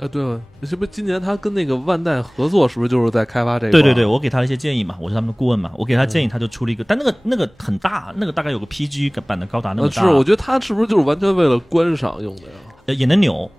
啊，对，是不是今年他跟那个万代合作，是不是就是在开发这个？对对对，我给他了一些建议嘛，我是他们的顾问嘛，我给他建议，他就出了一个，但那个那个很大，那个大概有个 PG 版的高达那么大。是，我觉得他是不是就是完全为了观赏用的呀？呃，也能扭，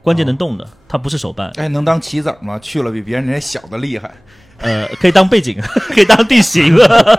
关键能动的，它不是手办。哎，能当棋子吗？去了比别人那小的厉害。呃，可以当背景，可以当地形。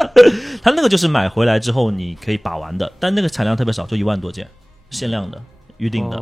他那个就是买回来之后你可以把玩的，但那个产量特别少，就一万多件，限量的。预定的，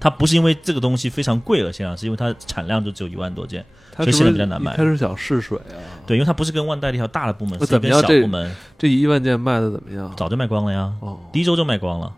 它不是因为这个东西非常贵而限量，是因为它产量就只有一万多件，所以现在比较难卖。开始想试水啊？对，因为它不是跟万代那条大的部门，是跟小部门。这一万件卖的怎么样？早就卖光了呀，第一周就卖光了，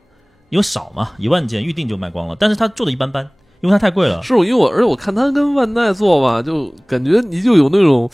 因为少嘛，一万件预定就卖光了。但是它做的一般般，因为它太贵了。是，因为我而且我看它跟万代做吧，就感觉你就有那种。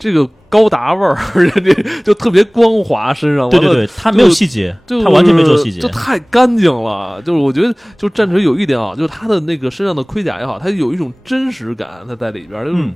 这个高达味儿，这就特别光滑，身上对对对，它没有细节，它完全没做细节，就太干净了。就是我觉得，就战锤有一点啊，就是它的那个身上的盔甲也好，它有一种真实感，它在里边，就是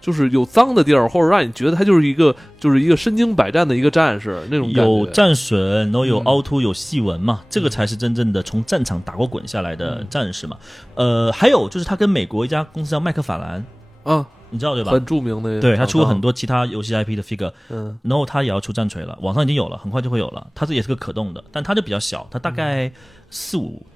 就是有脏的地儿，或者让你觉得它就是一个就是一个身经百战的一个战士那种。有战损，然后有凹凸，有细纹嘛，这个才是真正的从战场打过滚下来的战士嘛。呃，还有就是他跟美国一家公司叫麦克法兰啊。你知道对吧？很著名的，对他出过很多其他游戏 IP 的 figure，嗯，然后他也要出战锤了，网上已经有了，很快就会有了。它这也是个可动的，但它就比较小，它大概四五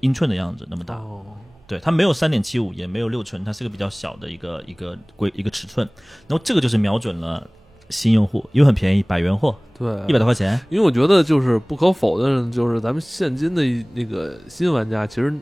英寸的样子那么大。哦，对，它没有三点七五，也没有六寸，它是个比较小的一个一个规一个尺寸。然后这个就是瞄准了新用户，因为很便宜，百元货，对，一百多块钱。因为我觉得就是不可否认，就是咱们现今的那个新玩家，其实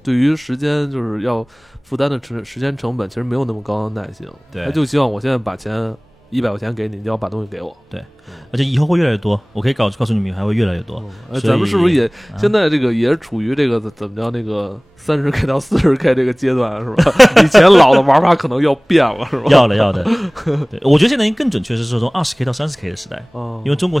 对于时间就是要。负担的时时间成本其实没有那么高的耐性，对，他就希望我现在把钱一百块钱给你，你就要把东西给我，对，而且以后会越来越多，我可以告告诉你们，还会越来越多。咱们是不是也现在这个也是处于这个怎么叫那个？三十 K 到四十 K 这个阶段是吧？以前老的玩法可能要变了是吧？要的要的，对，我觉得现在更准确是说从二十 K 到三十 K 的时代，哦，因为中国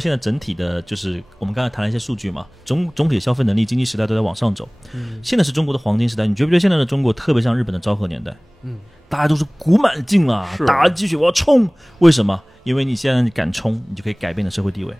现在整体的就是我们刚才谈了一些数据嘛，总总体消费能力、经济时代都在往上走，嗯，现在是中国的黄金时代，你觉不觉得现在的中国特别像日本的昭和年代？嗯，大家都是鼓满劲了，打了鸡血我要冲，为什么？因为你现在敢冲，你就可以改变的社会地位。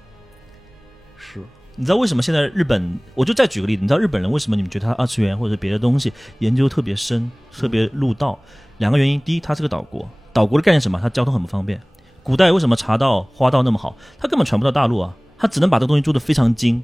你知道为什么现在日本？我就再举个例子，你知道日本人为什么你们觉得他二次元或者别的东西研究特别深、特别入道？两个原因：第一，他是个岛国，岛国的概念什么？它交通很不方便。古代为什么茶道、花道那么好？他根本传不到大陆啊，他只能把这东西做得非常精，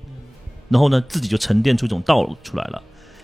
然后呢，自己就沉淀出一种道路出来了。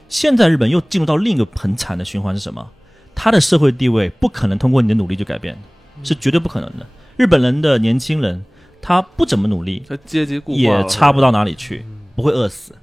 现在日本又进入到另一个很惨的循环是什么？他的社会地位不可能通过你的努力就改变，是绝对不可能的。日本人的年轻人。他不怎么努力，他阶级固也差不到哪里去，不会饿死。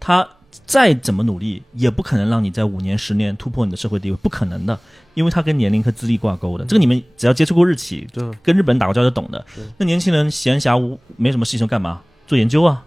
他再怎么努力，也不可能让你在五年、十年突破你的社会地位，不可能的，因为他跟年龄和资历挂钩的。这个你们只要接触过日企，跟日本人打过交道就懂的。那年轻人闲暇无没什么事情干嘛？做研究啊。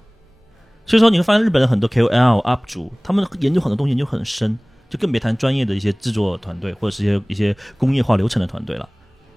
所以说你会发现日本的很多 KOL、UP 主，他们研究很多东西研究很深，就更别谈专业的一些制作团队或者是一些一些工业化流程的团队了。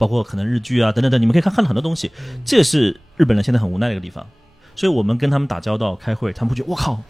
包括可能日剧啊等等等，你们可以看看到很多东西，这也是日本人现在很无奈的一个地方。所以我们跟他们打交道、开会，他们会觉得我靠，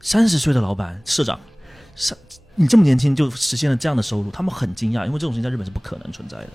三十岁的老板、社长，三你这么年轻就实现了这样的收入，他们很惊讶，因为这种事情在日本是不可能存在的。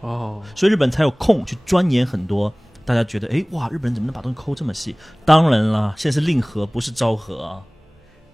哦，所以日本才有空去钻研很多。大家觉得，哎哇，日本人怎么能把东西抠这么细？当然啦，现在是令和，不是昭和啊。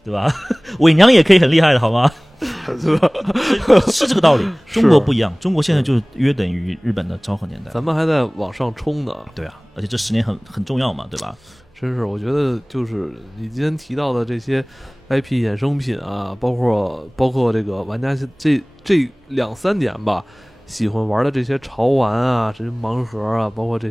对吧？伪娘也可以很厉害的，好吗？是吧？是这个道理。中国不一样，中国现在就约等于日本的昭和年代。咱们还在往上冲呢。对啊，而且这十年很很重要嘛，对吧？真是，我觉得就是你今天提到的这些 IP 衍生品啊，包括包括这个玩家这这两三年吧，喜欢玩的这些潮玩啊，这些盲盒啊，包括这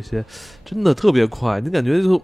些，真的特别快。你感觉就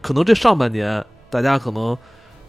可能这上半年大家可能。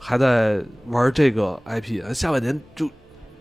还在玩这个 IP，下半年就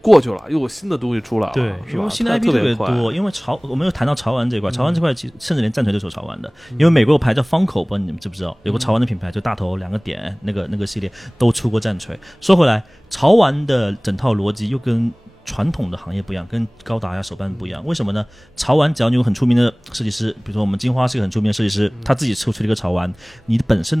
过去了，又有新的东西出来了，对，因为新的 IP 特别多。因为潮，我们又谈到潮玩这一块，潮玩这块其实甚至连战锤都是潮玩的。因为美国有牌叫方口，不知道你们知不知道？有个潮玩的品牌，就大头两个点那个那个系列都出过战锤。说回来，潮玩的整套逻辑又跟。传统的行业不一样，跟高达呀手办不一样，为什么呢？潮玩只要你有很出名的设计师，比如说我们金花是个很出名的设计师，他自己出出了一个潮玩，你的本身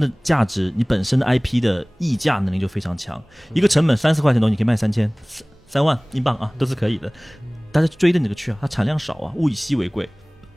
的价值，你本身的 IP 的溢价能力就非常强。一个成本三四块钱的东西，你可以卖三千、三万英镑啊，都是可以的。大家追着你这个去啊，它产量少啊，物以稀为贵。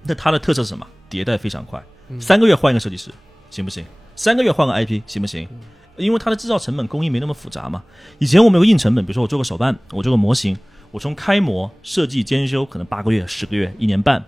那它的特色是什么？迭代非常快，三个月换一个设计师，行不行？三个月换个 IP，行不行？因为它的制造成本工艺没那么复杂嘛。以前我们有个硬成本，比如说我做个手办，我做个模型。我从开模、设计、监修，可能八个月、十个月、一年半，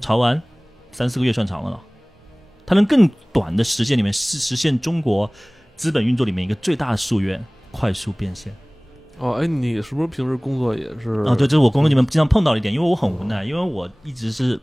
潮完三四个月算长了了。它能更短的时间里面实实现中国资本运作里面一个最大的夙愿——快速变现。哦，哎，你是不是平时工作也是？啊，对，这是我工作里面经常碰到的一点，因为我很无奈，因为我一直是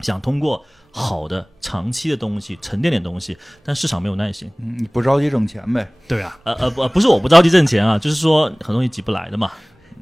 想通过好的长期的东西沉淀点东西，但市场没有耐心。嗯，你不着急挣钱呗？对啊，呃呃不不是我不着急挣钱啊，就是说很多东西急不来的嘛。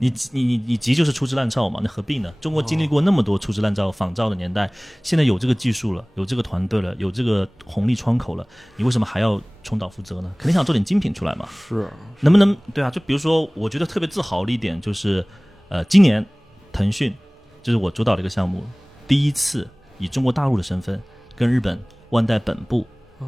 你你你你急就是粗制滥造嘛，那何必呢？中国经历过那么多粗制滥造仿造的年代，现在有这个技术了，有这个团队了，有这个红利窗口了，你为什么还要重蹈覆辙呢？肯定想做点精品出来嘛。是，能不能对啊？就比如说，我觉得特别自豪的一点就是，呃，今年腾讯就是我主导的一个项目，第一次以中国大陆的身份跟日本万代本部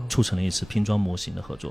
促成了一次拼装模型的合作。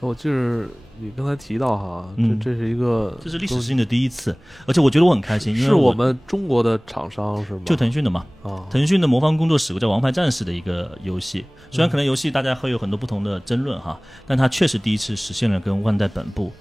我就是你刚才提到哈，这这是一个，这是历史性的第一次，而且我觉得我很开心，因为是我们中国的厂商是吗？就腾讯的嘛，啊，腾讯的魔方工作室叫《王牌战士》的一个游戏，虽然可能游戏大家会有很多不同的争论哈，但它确实第一次实现了跟万代本部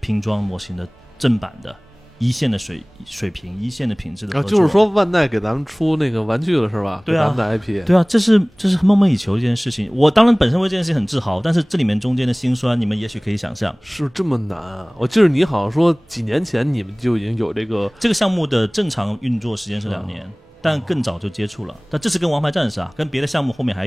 拼装模型的正版的。一线的水水平，一线的品质的，就是说万代给咱们出那个玩具了，是吧？对啊，咱们的 IP，对啊，这是这是梦寐以求的一件事情。我当然本身为这件事情很自豪，但是这里面中间的辛酸，你们也许可以想象，是这么难啊！我记得你好像说几年前你们就已经有这个这个项目的正常运作时间是两年，但更早就接触了。但这是跟王牌战士啊，跟别的项目后面还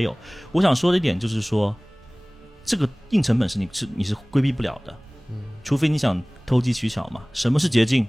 有。我想说的一点就是说，这个硬成本是你是你是规避不了的，嗯，除非你想投机取巧嘛。什么是捷径？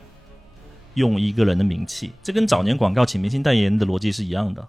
用一个人的名气，这跟早年广告请明星代言的逻辑是一样的。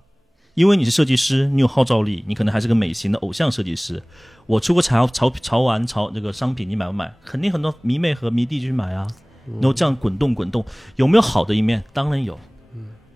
因为你是设计师，你有号召力，你可能还是个美型的偶像设计师。我出个潮潮潮玩潮这个商品，你买不买？肯定很多迷妹和迷弟去买啊。然后这样滚动滚动，有没有好的一面？当然有。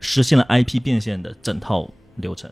实现了 IP 变现的整套流程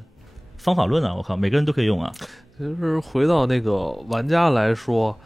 方法论啊！我靠，每个人都可以用啊。其实回到那个玩家来说。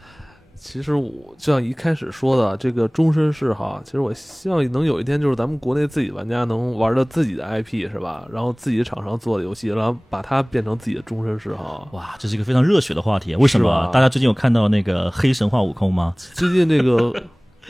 其实我就像一开始说的，这个终身式哈，其实我希望能有一天，就是咱们国内自己玩家能玩到自己的 IP 是吧？然后自己的厂商做的游戏，然后把它变成自己的终身式哈。哇，这是一个非常热血的话题。为什么？大家最近有看到那个黑神话悟空吗？最近这个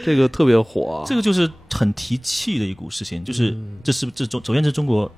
这个特别火，这个就是很提气的一股事情，就是这是这中首先是中国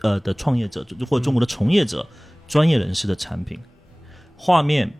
呃的创业者或者中国的从业者专业人士的产品，画面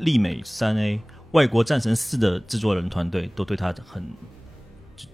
丽美三 A。外国战神四的制作人团队都对他很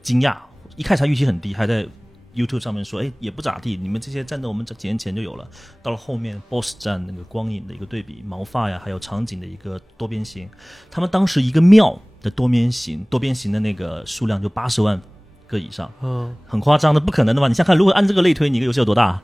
惊讶，一开始他预期很低，还在 YouTube 上面说：“哎，也不咋地，你们这些战斗我们几年前就有了。”到了后面 BOSS 战那个光影的一个对比，毛发呀，还有场景的一个多边形，他们当时一个庙的多边形，多边形的那个数量就八十万个以上，嗯，很夸张的，不可能的嘛！你想看，如果按这个类推，你一个游戏有多大？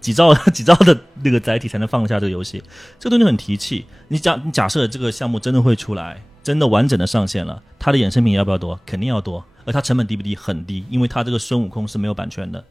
几兆 几兆的那个载体才能放下这个游戏？这个东西很提气。你假你假设这个项目真的会出来。真的完整的上线了，它的衍生品要不要多？肯定要多，而它成本低不低？很低，因为它这个孙悟空是没有版权的，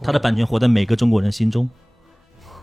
它的版权活在每个中国人心中，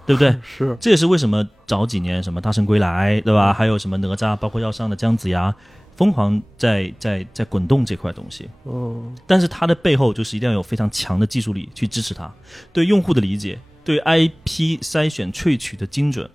对不对？是，这也是为什么早几年什么大圣归来，对吧？还有什么哪吒，包括要上的姜子牙，疯狂在在在滚动这块东西。嗯，但是它的背后就是一定要有非常强的技术力去支持它，对用户的理解，对 IP 筛选萃取的精准。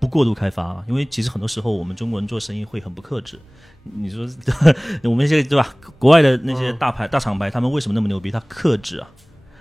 不过度开发，因为其实很多时候我们中国人做生意会很不克制。你说 我们一些对吧？国外的那些大牌、大厂牌，他们为什么那么牛逼？他克制啊，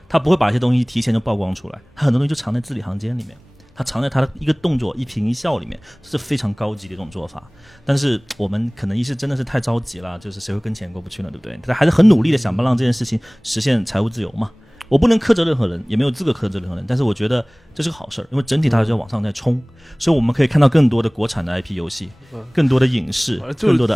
他不会把一些东西提前就曝光出来，他很多东西就藏在字里行间里面，他藏在他的一个动作、一颦一笑里面，是非常高级的一种做法。但是我们可能一是真的是太着急了，就是谁会跟钱过不去呢？对不对？他还是很努力的想办法让这件事情实现财务自由嘛。我不能苛责任何人，也没有资格苛责任何人。但是我觉得这是个好事儿，因为整体它是在往上在冲，所以我们可以看到更多的国产的 IP 游戏，更多的影视，更多的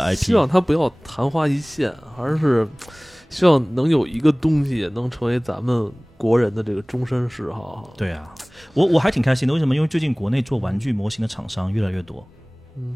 IP。希望它不要昙花一现，而是 希望能有一个东西能成为咱们国人的这个终身嗜好。对啊，我我还挺开心的。为什么？因为最近国内做玩具模型的厂商越来越多。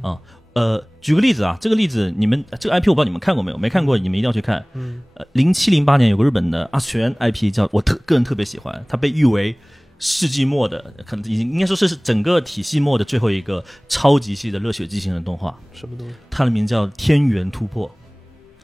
啊，呃，举个例子啊，这个例子你们这个 IP 我不知道你们看过没有？没看过，你们一定要去看。嗯，呃，零七零八年有个日本的二次元 IP 叫我特个人特别喜欢，它被誉为世纪末的，可能已经应该说是整个体系末的最后一个超级系的热血激情的动画。什么东西？它的名字叫《天元突破》，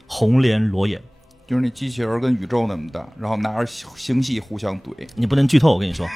红莲裸眼，就是那机器人跟宇宙那么大，然后拿着星系互相怼。你不能剧透，我跟你说，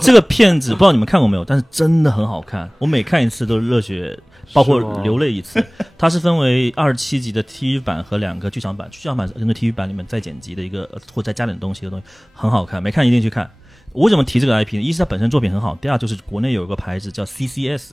这个片子不知道你们看过没有，但是真的很好看，我每看一次都热血，包括流泪一次。它是分为二十七集的 TV 版和两个剧场版，剧场版是跟着 TV 版里面再剪辑的一个，或再加点东西的东西，很好看，没看一定去看。我为什么提这个 IP 呢？一是它本身作品很好，第二就是国内有一个牌子叫 CCS，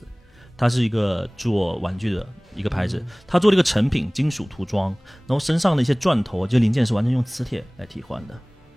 它是一个做玩具的。一个牌子，它做了一个成品金属涂装，然后身上的一些钻头，就零件是完全用磁铁来替换的。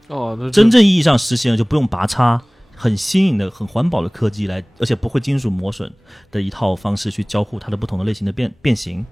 哦，真正意义上实现了就不用拔插，很新颖的、很环保的科技来，而且不会金属磨损的一套方式去交互它的不同的类型的变变形。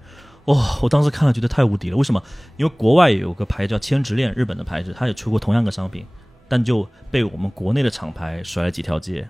哇，我当时看了觉得太无敌了。为什么？因为国外有个牌叫千直链，日本的牌子，它也出过同样的商品，但就被我们国内的厂牌甩了几条街。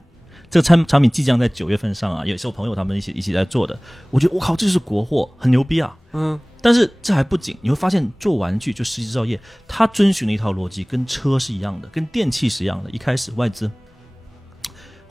这个产产品即将在九月份上啊，也是我朋友他们一起一起在做的。我觉得我靠，这就是国货，很牛逼啊！嗯，但是这还不紧，你会发现做玩具就实际制造业，它遵循的一套逻辑跟车是一样的，跟电器是一样的。一开始外资，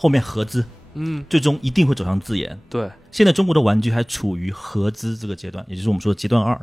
后面合资，嗯，最终一定会走向自研。对，现在中国的玩具还处于合资这个阶段，也就是我们说的阶段二。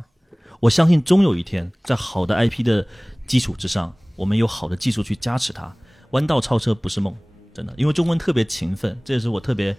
我相信终有一天，在好的 IP 的基础之上，我们有好的技术去加持它，弯道超车不是梦。真的，因为中国人特别勤奋，这也是我特别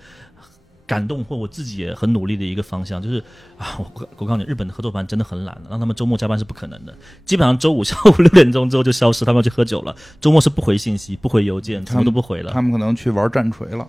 感动或我自己也很努力的一个方向。就是啊，我我告诉你，日本的合作方真的很懒的，让他们周末加班是不可能的。基本上周五下午 六点钟之后就消失，他们要去喝酒了。周末是不回信息、不回邮件，什么都不回了。他们可能去玩战锤了，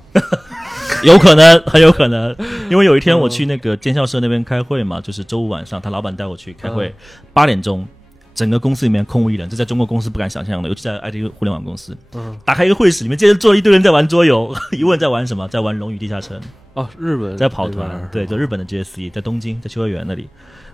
有可能，很 有可能。因为有一天我去那个监校社那边开会嘛，就是周五晚上，他老板带我去开会，八点钟。整个公司里面空无一人，这在中国公司不敢想象的，尤其在 IT 互联网公司。嗯，打开一个会议室，里面接着坐了一堆人在玩桌游。一问在玩什么？在玩《龙与地下城》。哦，日本在跑团，对，就日本的 GSE，在东京，在秋叶原那里。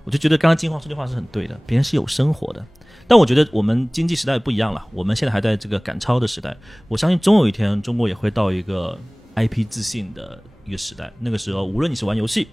我就觉得刚刚金花说句话是很对的，别人是有生活的。但我觉得我们经济时代不一样了，我们现在还在这个赶超的时代。我相信终有一天，中国也会到一个 IP 自信的一个时代。那个时候，无论你是玩游戏、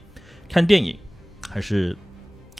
看电影，还是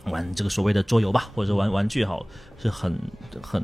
玩这个所谓的桌游吧，或者玩玩具好，是很很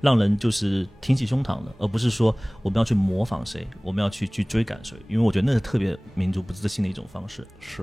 让人就是挺起胸膛的，而不是说我们要去模仿谁，我们要去去追赶谁，因为我觉得那是特别民族不自信的一种方式。是，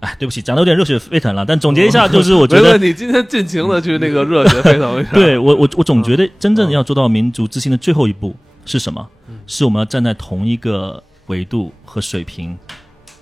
哎，对不起，讲的有点热血沸腾了，但总结一下，就是我觉得你今天尽情的去那个热血沸腾一下。对我，我我总觉得真正要做到民族自信的最后一步是什么？是我们要站在同一个维度和水平，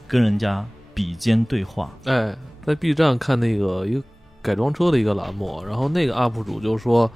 跟人家比肩对话。哎。在 B 站看那个一个改装车的一个栏目，然后那个 UP 主就说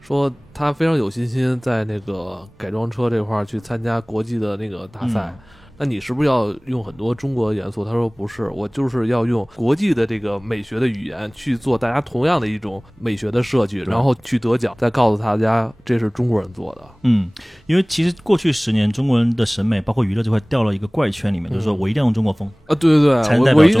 说他非常有信心在那个改装车这块儿去参加国际的那个大赛。那你是不是要用很多中国元素？他说不是，我就是要用国际的这个美学的语言去做大家同样的一种美学的设计，然后去得奖，再告诉大家这是中国人做的。嗯，因为其实过去十年中国人的审美，包括娱乐这块掉了一个怪圈里面，就是说我一定要用中国风啊，对对对，我我一定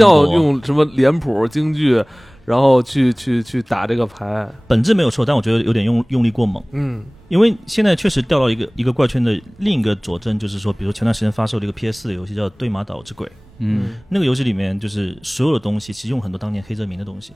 要用什么脸谱、京剧。然后去去去打这个牌，本质没有错，但我觉得有点用用力过猛。嗯，因为现在确实掉到一个一个怪圈的另一个佐证，就是说，比如前段时间发售的一个 PS 四的游戏叫《对马岛之鬼》。嗯，那个游戏里面就是所有的东西，其实用很多当年黑泽明的东西。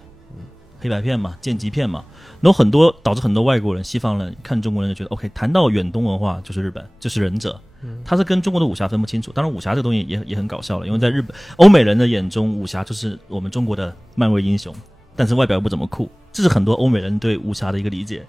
黑白片嘛，剑戟片嘛，然后很多导致很多外国人、西方人看中国人就觉得，OK，谈到远东文化就是日本，就是忍者，他是跟中国的武侠分不清楚。当然，武侠这个东西也也很搞笑了，因为在日本欧美人的眼中，武侠就是我们中国的漫威英雄。但是外表又不怎么酷，这是很多欧美人对武侠的一个理解。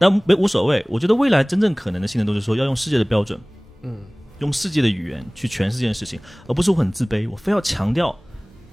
但没无所谓，我觉得未来真正可能的性能都是说要用世界的标准，嗯，用世界的语言去诠释这件事情，而不是我很自卑，我非要强调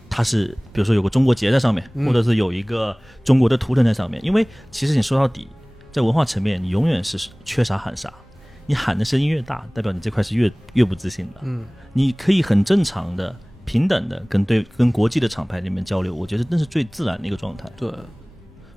它是，比如说有个中国结在上面，或者是有一个中国的图腾在上面。因为其实你说到底，在文化层面，你永远是缺啥喊啥，你喊的声音越大，代表你这块是越越不自信的。嗯，你可以很正常的。平等的跟对跟国际的厂牌里面交流，我觉得那是最自然的一个状态。对，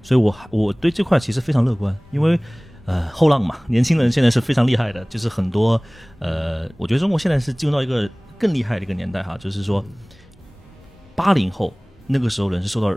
所以我我对这块其实非常乐观，因为呃后浪嘛，年轻人现在是非常厉害的，就是很多呃，我觉得中国现在是进入到一个更厉害的一个年代哈，就是说八零后那个时候人是受到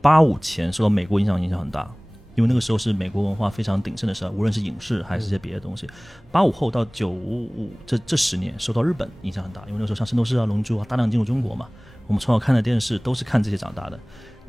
八五前受到美国影响影响很大。因为那个时候是美国文化非常鼎盛的时候，无论是影视还是一些别的东西。八五后到九五五这这十年受到日本影响很大，因为那时候像《圣斗士》啊、《龙珠》啊大量进入中国嘛，我们从小看的电视都是看这些长大的。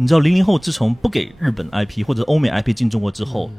你知道零零后自从不给日本 IP 或者欧美 IP 进中国之后，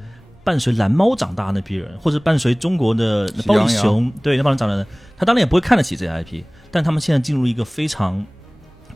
伴随蓝猫长大那批人，或者伴随中国的包义雄对那帮人长大的，他当然也不会看得起这些 IP，但他们现在进入一个非常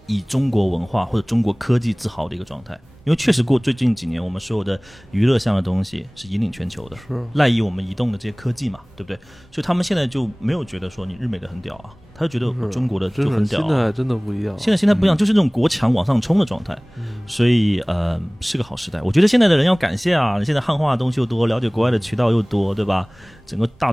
以中国文化或者中国科技自豪的一个状态。因为确实过最近几年，我们所有的娱乐项的东西是引领全球的，是赖以我们移动的这些科技嘛，对不对？所以他们现在就没有觉得说你日美的很屌啊，他就觉得中国的就很屌、啊。现在真的不一样，现在现在不一样，就是那种国强往上冲的状态，所以呃是个好时代。我觉得现在的人要感谢啊，现在汉化的东西又多，了解国外的渠道又多，对吧？整个大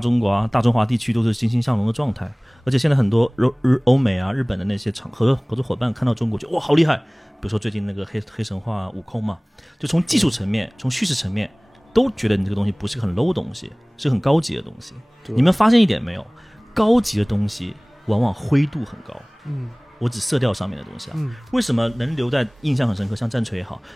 中国啊、大中华地区都是欣欣向荣的状态。而且现在很多日日欧美啊、日本的那些厂合合作伙伴看到中国就哇好厉害，比如说最近那个黑黑神话悟空嘛，就从技术层面、从叙事层面都觉得你这个东西不是很 low 的东西，是很高级的东西。你们发现一点没有？高级的东西往往灰度很高。嗯，我指色调上面的东西啊。嗯，为什么能留在印象很深刻？像战锤也好，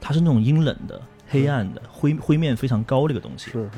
它是那种阴冷的、黑暗的、灰灰面非常高的一个东西。是是。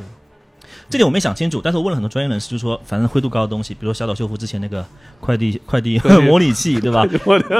这点我没想清楚，但是我问了很多专业人士，就说反正灰度高的东西，比如说小岛秀夫之前那个快递 快递 模拟器，对吧？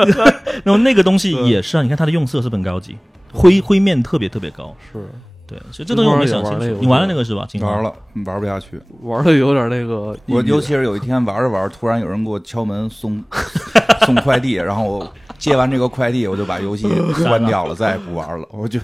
然后那个东西也是啊，你看它的用色是很高级，灰灰面特别特别高。是，对，所以这东西我没想清楚。你玩了那个是吧？玩了，玩不下去，玩的有点那个。我尤其是有一天玩着玩着，突然有人给我敲门送 送快递，然后我接完这个快递，我就把游戏关掉了，再也不玩了。我就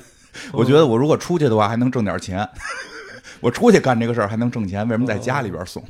我觉得我如果出去的话，还能挣点钱。我出去干这个事儿还能挣钱，为什么在家里边送？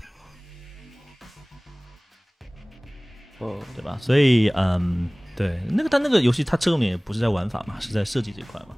哦，对吧？所以，嗯，对，那个，但那个游戏它侧重点也不是在玩法嘛，是在设计这块嘛。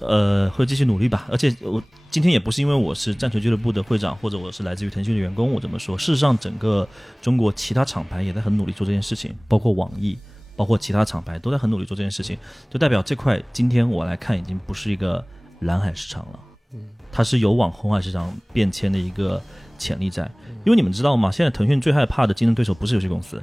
呃，会继续努力吧。而且我今天也不是因为我是战锤俱乐部的会长，或者我是来自于腾讯的员工，我这么说。事实上，整个中国其他厂牌也在很努力做这件事情，包括网易，包括其他厂牌都在很努力做这件事情，就代表这块今天我来看已经不是一个蓝海市场了。嗯。它是有往红海市场变迁的一个潜力在，因为你们知道吗？现在腾讯最害怕的竞争对手不是游戏公司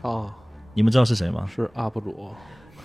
啊，你们知道是谁吗？是 UP 主，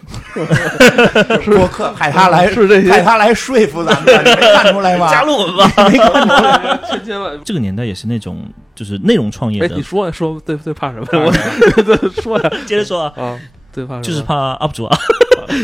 播客派他来是这些，派他来说服咱们，没看出来吗？加入我们吧，没看出来，千千万。这个年代也是那种就是内容创业的。你说说最最怕什么？我 说呀，接着说啊，啊，最怕就是怕 UP 主啊，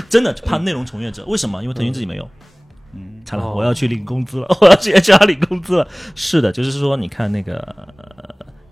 真的怕内容从业者。为什么？因为腾讯自己没有。嗯，惨了，我要去领工资了，我要去 HR 领工资了。是的，就是说，你看那个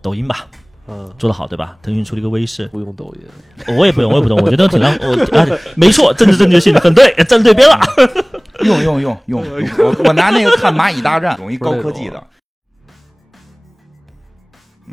抖音吧，嗯，做的好，对吧？腾讯出了一个微视，不用抖音，我也不用，我也不懂，我觉得挺让我啊，没错，政治正确性很对，站对边了。用用用用，我我拿那个看蚂蚁大战，容易高科技的。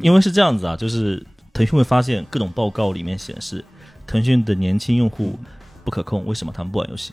因为是这样子啊，就是腾讯会发现各种报告里面显示，腾讯的年轻用户不可控，为什么他们不玩游戏？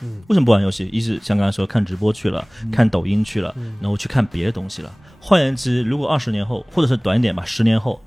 嗯，为什么不玩游戏？一是像刚才说看直播去了，看抖音去了，然后去看别的东西了。换言之，如果二十年后，或者是短一点吧，十年后，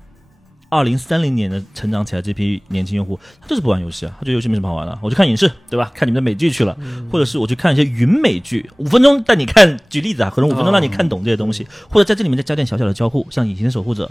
二零三零年的成长起来这批年轻用户，他就是不玩游戏啊，他觉得游戏没什么好玩的，我去看影视，对吧？看你们的美剧去了，或者是我去看一些云美剧，五分钟带你看，举例子啊，可能五分钟让你看懂这些东西，或者在这里面再加点小小的交互，像《隐形的守护者》。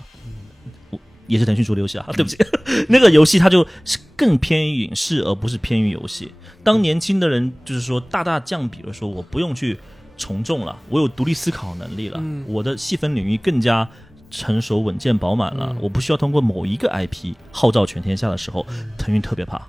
也是腾讯出的游戏啊，对不起，那个游戏它就是更偏于影视，而不是偏于游戏。当年轻的人就是说大大降比了，说我不用去从众了，我有独立思考能力了，我的细分领域更加成熟稳健饱满了，我不需要通过某一个 IP 号召全天下的时候，腾讯特别怕，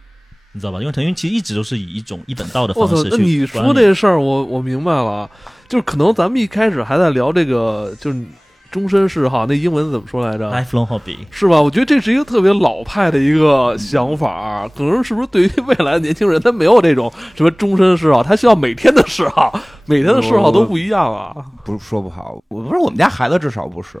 你知道吧？因为腾讯其实一直都是以一种一本道的方式去。你说这事儿，我我明白了，就是可能咱们一开始还在聊这个，就是。终身嗜好，那英文怎么说来着？Lifelong hobby 是吧？我觉得这是一个特别老派的一个想法，可能是不是对于未来的年轻人，他没有这种什么终身嗜好，他需要每天的嗜好，每天的嗜好都不一样啊。不说不好，我不是我们家孩子，至少不是。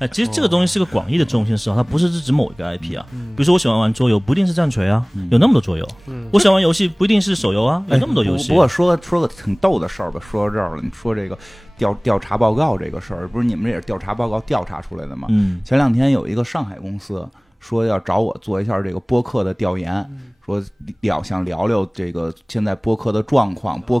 哎，其实这个东西是个广义的中心嗜好，它不是指某一个 IP 啊。比如说，我喜欢玩桌游，不一定是战锤啊，有那么多桌游。我喜欢玩游戏，不一定是手游啊，有那么多游戏。不过说说个挺逗的事儿吧，说到这儿了，你说这个调调查报告这个事儿，不是你们也是调查报告调查出来的吗？嗯。前两天有一个上海公司说要找我做一下这个播客的调研，说聊想聊聊这个现在播客的状况，播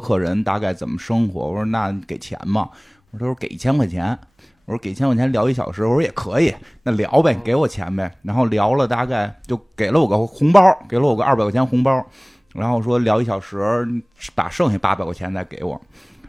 客人大概怎么生活。我说那给钱吗？我说他说给一千块钱。我说给一千块钱聊一小时，我说也可以，那聊呗，给我钱呗。然后聊了大概就给了我个红包，给了我个二百块钱红包。然后说聊一小时，把剩下八百块钱再给我。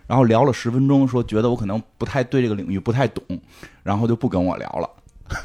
然后聊了十分钟，说觉得我可能不太对这个领域不太懂，然后就不跟我聊了。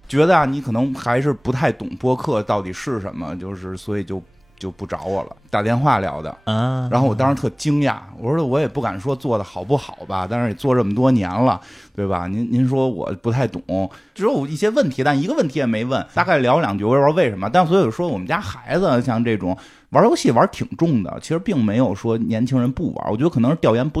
觉得啊，你可能还是不太懂播客到底是什么，就是所以就就不找我了，打电话聊的。啊，然后我当时特惊讶，我说我也不敢说做的好不好吧，但是也做这么多年了，对吧？您您说我不太懂，只有一些问题，但一个问题也没问，大概聊两句，我也不知道为什么。但所以说我们家孩子像这种玩游戏玩挺重的，其实并没有说年轻人不玩，我觉得可能是调研不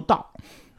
到。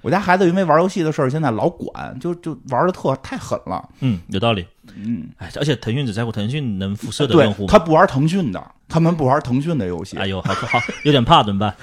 我家孩子因为玩游戏的事儿，现在老管，就就玩的特太狠了。嗯，有道理。嗯，哎，而且腾讯只在乎腾讯能辐射的用户，他不玩腾讯的，他们不玩腾讯的游戏。哎呦，好好，有点怕怎么办？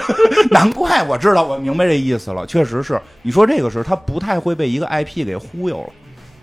难怪我知道，我明白这意思了。确实是，你说这个是他不太会被一个 IP 给忽悠了，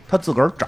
他自个儿找。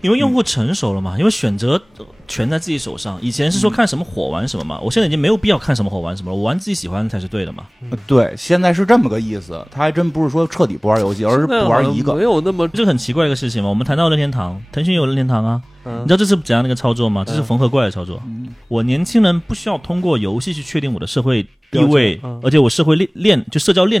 因为用户成熟了嘛，因为选择权在自己手上。以前是说看什么火玩什么嘛，我现在已经没有必要看什么火玩什么了，我玩自己喜欢的才是对的嘛。呃对，现在是这么个意思。他还真不是说彻底不玩游戏，而是不玩一个没。有那么这个很奇怪一个事情嘛。我们谈到任天堂，腾讯也有任天堂啊，你嗯知道这是怎样的一个操作吗？这是嗯缝合怪的操作。嗯我年轻人不需要通过游戏去确定我的社会地位嗯，而且我社会链链就社交链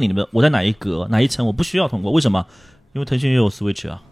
里面我在哪一格哪一层，我不需要通过。为什么？因为腾讯也有 Switch 啊，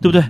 对不对？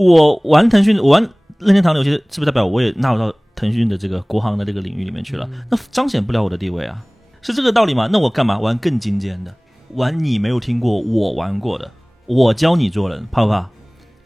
我玩腾讯，我玩任天堂的游戏，是不是代表我也纳入到腾讯的这个国行的这个领域里面去了？那彰显不了我的地位啊，是这个道理吗？那我干嘛玩更精尖的？玩你没有听过，我玩过的，我教你做人，怕不怕？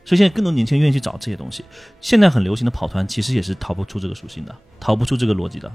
所以现在更多年轻人愿意去找这些东西。现在很流行的跑团，其实也是逃不出这个属性的，逃不出这个逻辑的。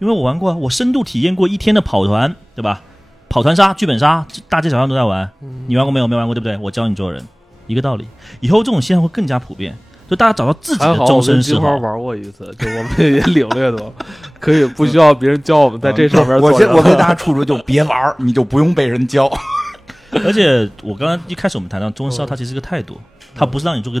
因为我玩过啊，我深度体验过一天的跑团，对吧？跑团杀、剧本杀，大街小巷都在玩。你玩过没有？没玩过，对不对？我教你做人，一个道理。以后这种现象会更加普遍，就大家找到自己的终我跟金花身嗜好。玩过一次，就我们也领略到，可以不需要别人教我们在这上面我做人。先我给大家处处就别玩，你就不用被人教。而且我刚刚一开始我们谈到终身嗜好，它其实是个态度，它不是让你做个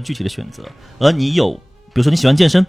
具体的选择，而你有，比如说你喜欢健身，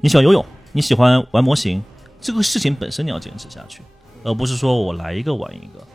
你喜欢游泳，你喜欢玩模型，这个事情本身你要坚持下去，而不是说我来一个玩一个。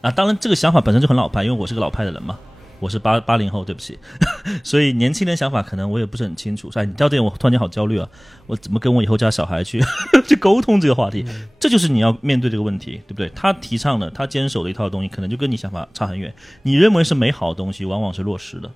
啊，当然这个想法本身就很老派，因为我是个老派的人嘛，我是八八零后，对不起，所以年轻人想法可能我也不是很清楚。哎，你到这点我突然间好焦虑啊，我怎么跟我以后家小孩去 去沟通这个话题？这就是你要面对这个问题，对不对？他提倡的，他坚守的一套东西，可能就跟你想法差很远。你认为是美好的东西，往往是落实的。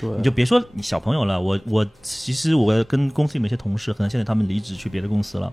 对，你就别说你小朋友了，我我其实我跟公司里面一些同事，可能现在他们离职去别的公司了，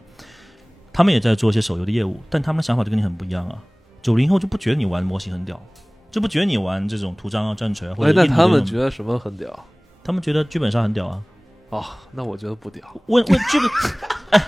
他们也在做一些手游的业务，但他们的想法就跟你很不一样啊。九零后就不觉得你玩模型很屌，就不觉得你玩这种图章啊、战锤啊或者哎，那他们觉得什么很屌？他们觉得剧本杀很屌啊。哦，那我觉得不屌。问问剧本，哎，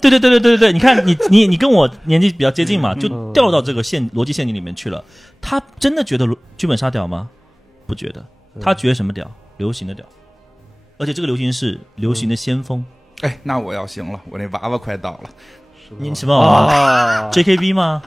对对对对对对对，你看你你你跟我年纪比较接近嘛，就掉到这个陷逻辑陷阱里面去了。他真的觉得剧本杀屌吗？不觉得，他觉得什么屌？流行的屌，而且这个流行是流行的先锋。哎，那我要行了，我那娃娃快到了。是吧你什么娃娃啊？JKB 吗？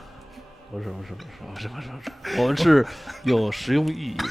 不是不是不是不是不是不是，我们是有实用意义的，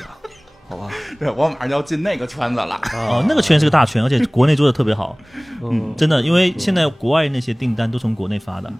好吧？对我马上就要进那个圈子了。哦，那个圈是个大圈，而且国内做的特别好，嗯，真的，因为现在国外那些订单都从国内发的。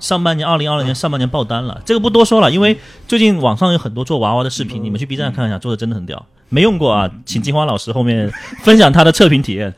上半年，二零二零年上半年爆单了，这个不多说了，因为最近网上有很多做娃娃的视频，你们去 B 站看一下，做的真的很屌。没用过啊，请金花老师后面分享他的测评体验。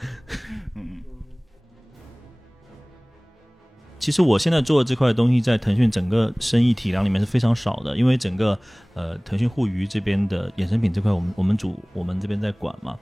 其实我现在做的这块东西，在腾讯整个生意体量里面是非常少的，因为整个呃腾讯互娱这边的衍生品这块，我们我们主我们这边在管嘛，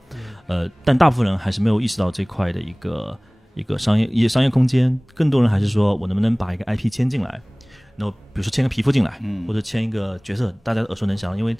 呃，但大部分人还是没有意识到这块的一个一个商业一个商业空间，更多人还是说我能不能把一个 IP 签进来，那比如说签个皮肤进来，嗯。或者签一个角色，大家耳熟能详，因为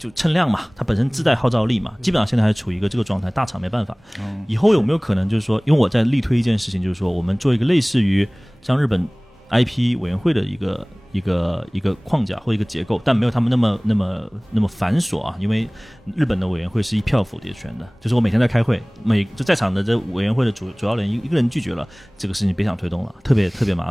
就称量嘛，它本身自带号召力嘛，基本上现在还处于一个这个状态，大厂没办法。嗯以后有没有可能就是说，因为我在力推一件事情，就是说我们做一个类似于像日本 IP 委员会的一个一个一个框架或一个结构，但没有他们那么那么那么繁琐啊。因为日本的委员会是一票否决权的，就是我每天在开会，每就在场的这委员会的主主要人一一个人拒绝了这个事情，别想推动了，特别特别麻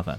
烦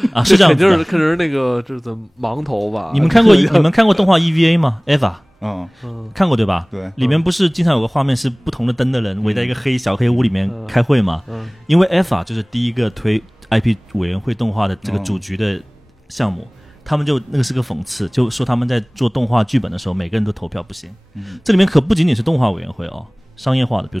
啊，是这样子的。肯定是肯定是那个这是盲头吧？你们看过 你们看过动画 EVA 吗？EVA 嗯，嗯看过对吧？对，里面不是经常有个画面是不同的灯的人围在一个黑小黑屋里面开会吗？嗯因为 EVA 就是第一个推 IP 委员会动画的这个嗯主局的项目，他们就那个是个讽刺，就说他们在做动画剧本的时候，每个人都投票不行。嗯这里面可不仅仅是动画委员会哦，商业化的，比如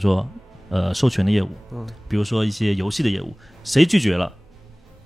说呃授权的业务，嗯比如说一些游戏的业务，谁拒绝了，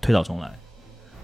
推倒重来。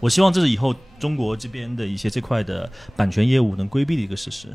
我希望这是以后中国这边的一些这块的版权业务能规避的一个事实。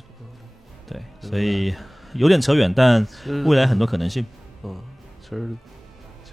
对，所以有点扯远，但未来很多可能性。嗯，其实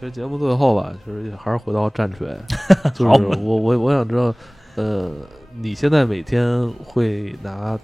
其其实节目最后吧，其实也还是回到战锤，就是我我我想知道，呃，你现在每天会拿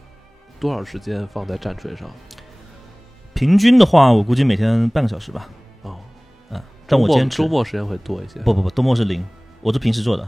多少时间放在战锤上？平均的话，我估计每天半个小时吧。哦，嗯，但我坚持周末时间会多一些。不不不，周末是零，我是平时做的。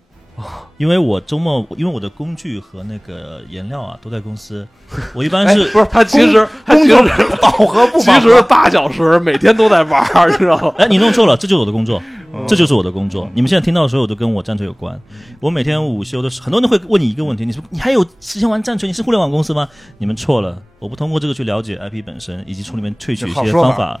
因为我周末，因为我的工具和那个颜料啊都在公司，我一般是不是他其实工作 饱和不其实八小时每天都在玩，你知道吗？哎，你弄错了，这就是我的工作，这就是我的工作。你们现在听到的所有都跟我战锤有关。我每天午休的时候，很多人会问你一个问题：你说你还有时间玩战锤？你是互联网公司吗？你们错了，我不通过这个去了解 IP 本身，以及从里面萃取一些方法，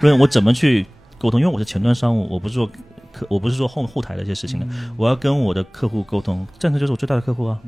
问我怎么去沟通。因为我是前端商务，我不是做。客我不是说后后台的一些事情的，我要跟我的客户沟通，战车就是我最大的客户啊，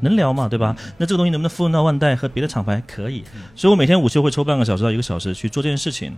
能聊嘛，对吧？那这个东西能不能复用到万代和别的厂牌？可以，所以我每天午休会抽半个小时到一个小时去做这件事情。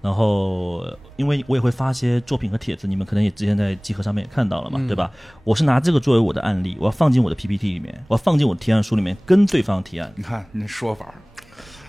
然后，因为我也会发一些作品和帖子，你们可能也之前在集合上面也看到了嘛，对吧？我是拿这个作为我的案例，我要放进我的 PPT 里面，我要放进我的提案书里面，跟对方提案。你看你那说法，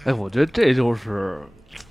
哎，我觉得这就是。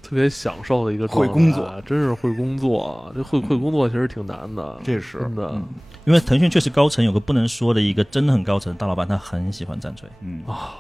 特别享受的一个会工作，真是会工作。这会会工作其实挺难的，这是真的。因为腾讯确实高层有个不能说的一个真的很高层大老板，他很喜欢战锤。嗯啊，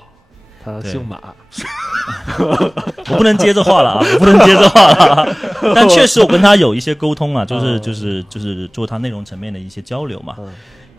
他姓马，我不能接这话了啊，我不能接这话了。但确实我跟他有一些沟通啊，就是就是就是做他内容层面的一些交流嘛。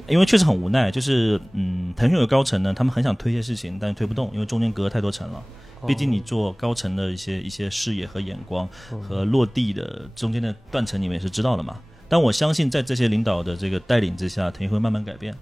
因为确实很无奈，就是嗯，腾讯有高层呢，他们很想推一些事情，但是推不动，因为中间隔太多层了。毕竟你做高层的一些一些视野和眼光和落地的中间的断层，你们也是知道的嘛。但我相信在这些领导的这个带领之下，腾讯会慢慢改变，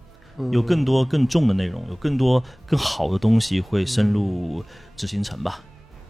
有更多更重的内容，有更多更好的东西会深入执行层吧。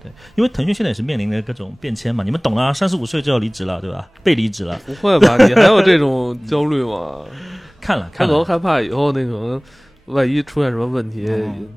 对，因为腾讯现在也是面临着各种变迁嘛，你们懂啊，三十五岁就要离职了，对吧？被离职了？不会吧？你还有这种焦虑吗？看了，看了，害怕以后那个。万一出现什么问题，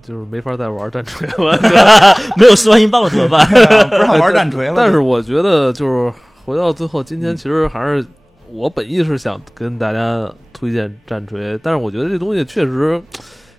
就是没法再玩战锤了，没有四万英镑了怎么办？不让玩战锤了。但是我觉得，就是回到最后，今天其实还是我本意是想跟大家推荐战锤，但是我觉得这东西确实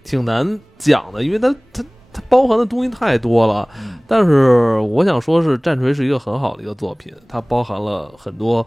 挺难讲的，因为它它它包含的东西太多了。但是我想说，是战锤是一个很好的一个作品，它包含了很多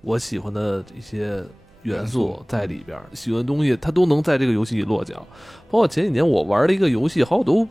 我喜欢的一些。元素在里边，喜欢的东西它都能在这个游戏里落脚。包括前几年我玩了一个游戏，好像都，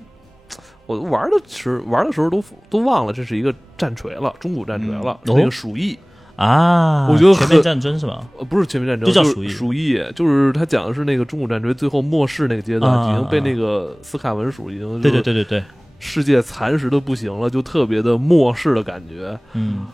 我都玩的时玩的时候都都忘了这是一个战锤了，中古战锤了，那个鼠疫啊，我觉得全面战争是吧？呃，不是全面战争，就叫鼠疫。鼠疫就是它讲的是那个中古战锤最后末世那个阶段，已经被那个斯卡文鼠已经对对对对对，世界蚕食的不行了，就特别的末世的感觉，嗯。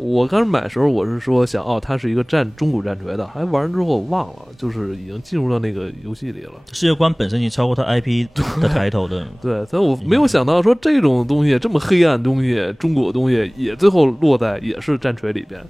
我刚买的时候，我是说想哦，它是一个战中古战锤的，还玩完之后我忘了，就是已经进入到那个游戏里了。世界观本身已经超过它 IP 的抬头的。对，所以我没有想到说这种东西这么黑暗东西，中古的东西也最后落在也是战锤里边。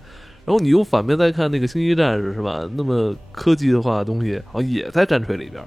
然后你又反面再看那个星际战士是吧？那么科技的话的东西好像也在战锤里边。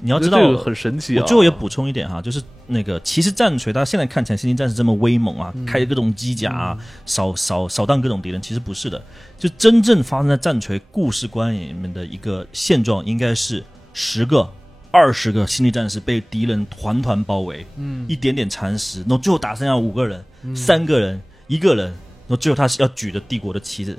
你要知道，很神奇。我最后也补充一点哈，就是那个其实战锤，它现在看起来星际战士这么威猛啊，开各种机甲啊，扫扫扫荡各种敌人，其实不是的。就真正发生在战锤故事观里面的一个现状，应该是十个、二十个星际战士被敌人团团包围，嗯，一点点蚕食，然后最后打剩下五个人、三个人、一个人，然后最后他是要举着帝国的旗子，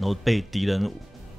然后被敌人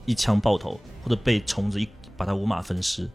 一枪爆头，或者被虫子一把他五马分尸。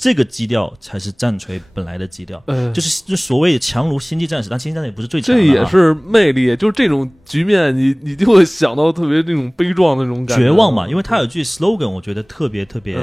这个基调才是战锤本来的基调，就是就所谓强如星际战士，但星际战士也不是最强。这也是魅力，就是这种局面，你你就会想到特别那种悲壮那种感觉，绝望嘛。因为他有句 slogan，我觉得特别特别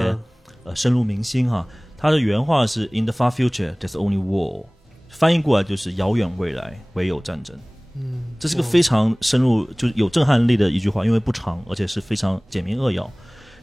呃深入民心哈。他的原话是 “In the far future, there's only war”，翻译过来就是“遥远未来，唯有战争”。嗯，这是个非常深入，就是有震撼力的一句话，因为不长，而且是非常简明扼要。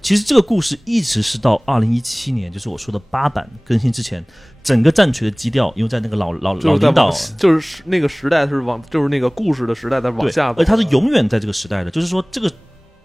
其实这个故事一直是到二零一七年，就是我说的八版更新之前，整个战锤的基调，因为在那个老老老领导，就是那个时代是往，就是那个故事的时代在往下，而它是永远在这个时代的，就是说这个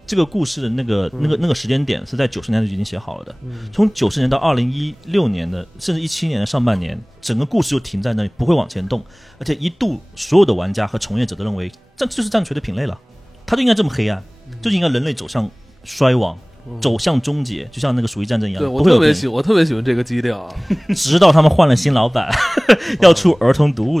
这个故事的那个那个那个时间点是在九十年代就已经写好了的，从九十年到二零一六年的，甚至一七年的上半年，整个故事就停在那里，不会往前动，而且一度所有的玩家和从业者都认为，这就是战锤的品类了，它就应该这么黑暗，就应该人类走向衰亡。走向终结，就像那个鼠疫战争一样。对我特别喜，我特别喜欢这个基调。直到他们换了新老板，要出儿童读物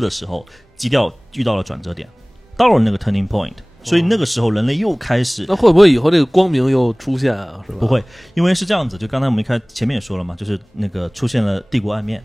的时候，基调遇到了转折点，到了那个 turning point，所以那个时候人类又开始那会不会以后这个光明又出现啊？是吧？不会，因为是这样子，就刚才我们一开前面也说了嘛，就是那个出现了帝国暗面，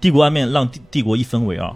帝国暗面让帝帝国一分为二，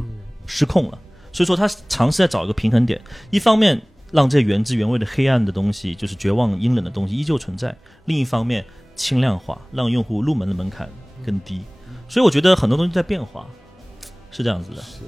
失控了。所以说他尝试在找一个平衡点，一方面让这原汁原味的黑暗的东西，就是绝望阴冷的东西依旧存在；另一方面轻量化，让用户入门的门槛更低。所以我觉得很多东西在变化，是这样子的。行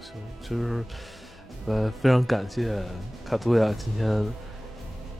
行，就是呃，非常感谢卡图亚今天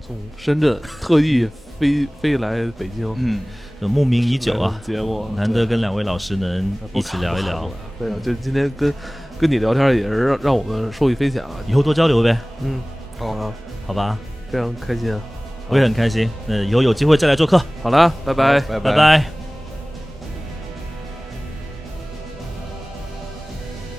从深圳特意飞飞来北京，嗯，慕名已久啊，节目难得跟两位老师能一起聊一聊。对啊，就今天跟跟你聊天也是让让我们受益匪浅啊。以后多交流呗。嗯，好啊，好吧，非常开心啊，我也很开心。那以后有机会再来做客。好了，拜拜，拜拜拜。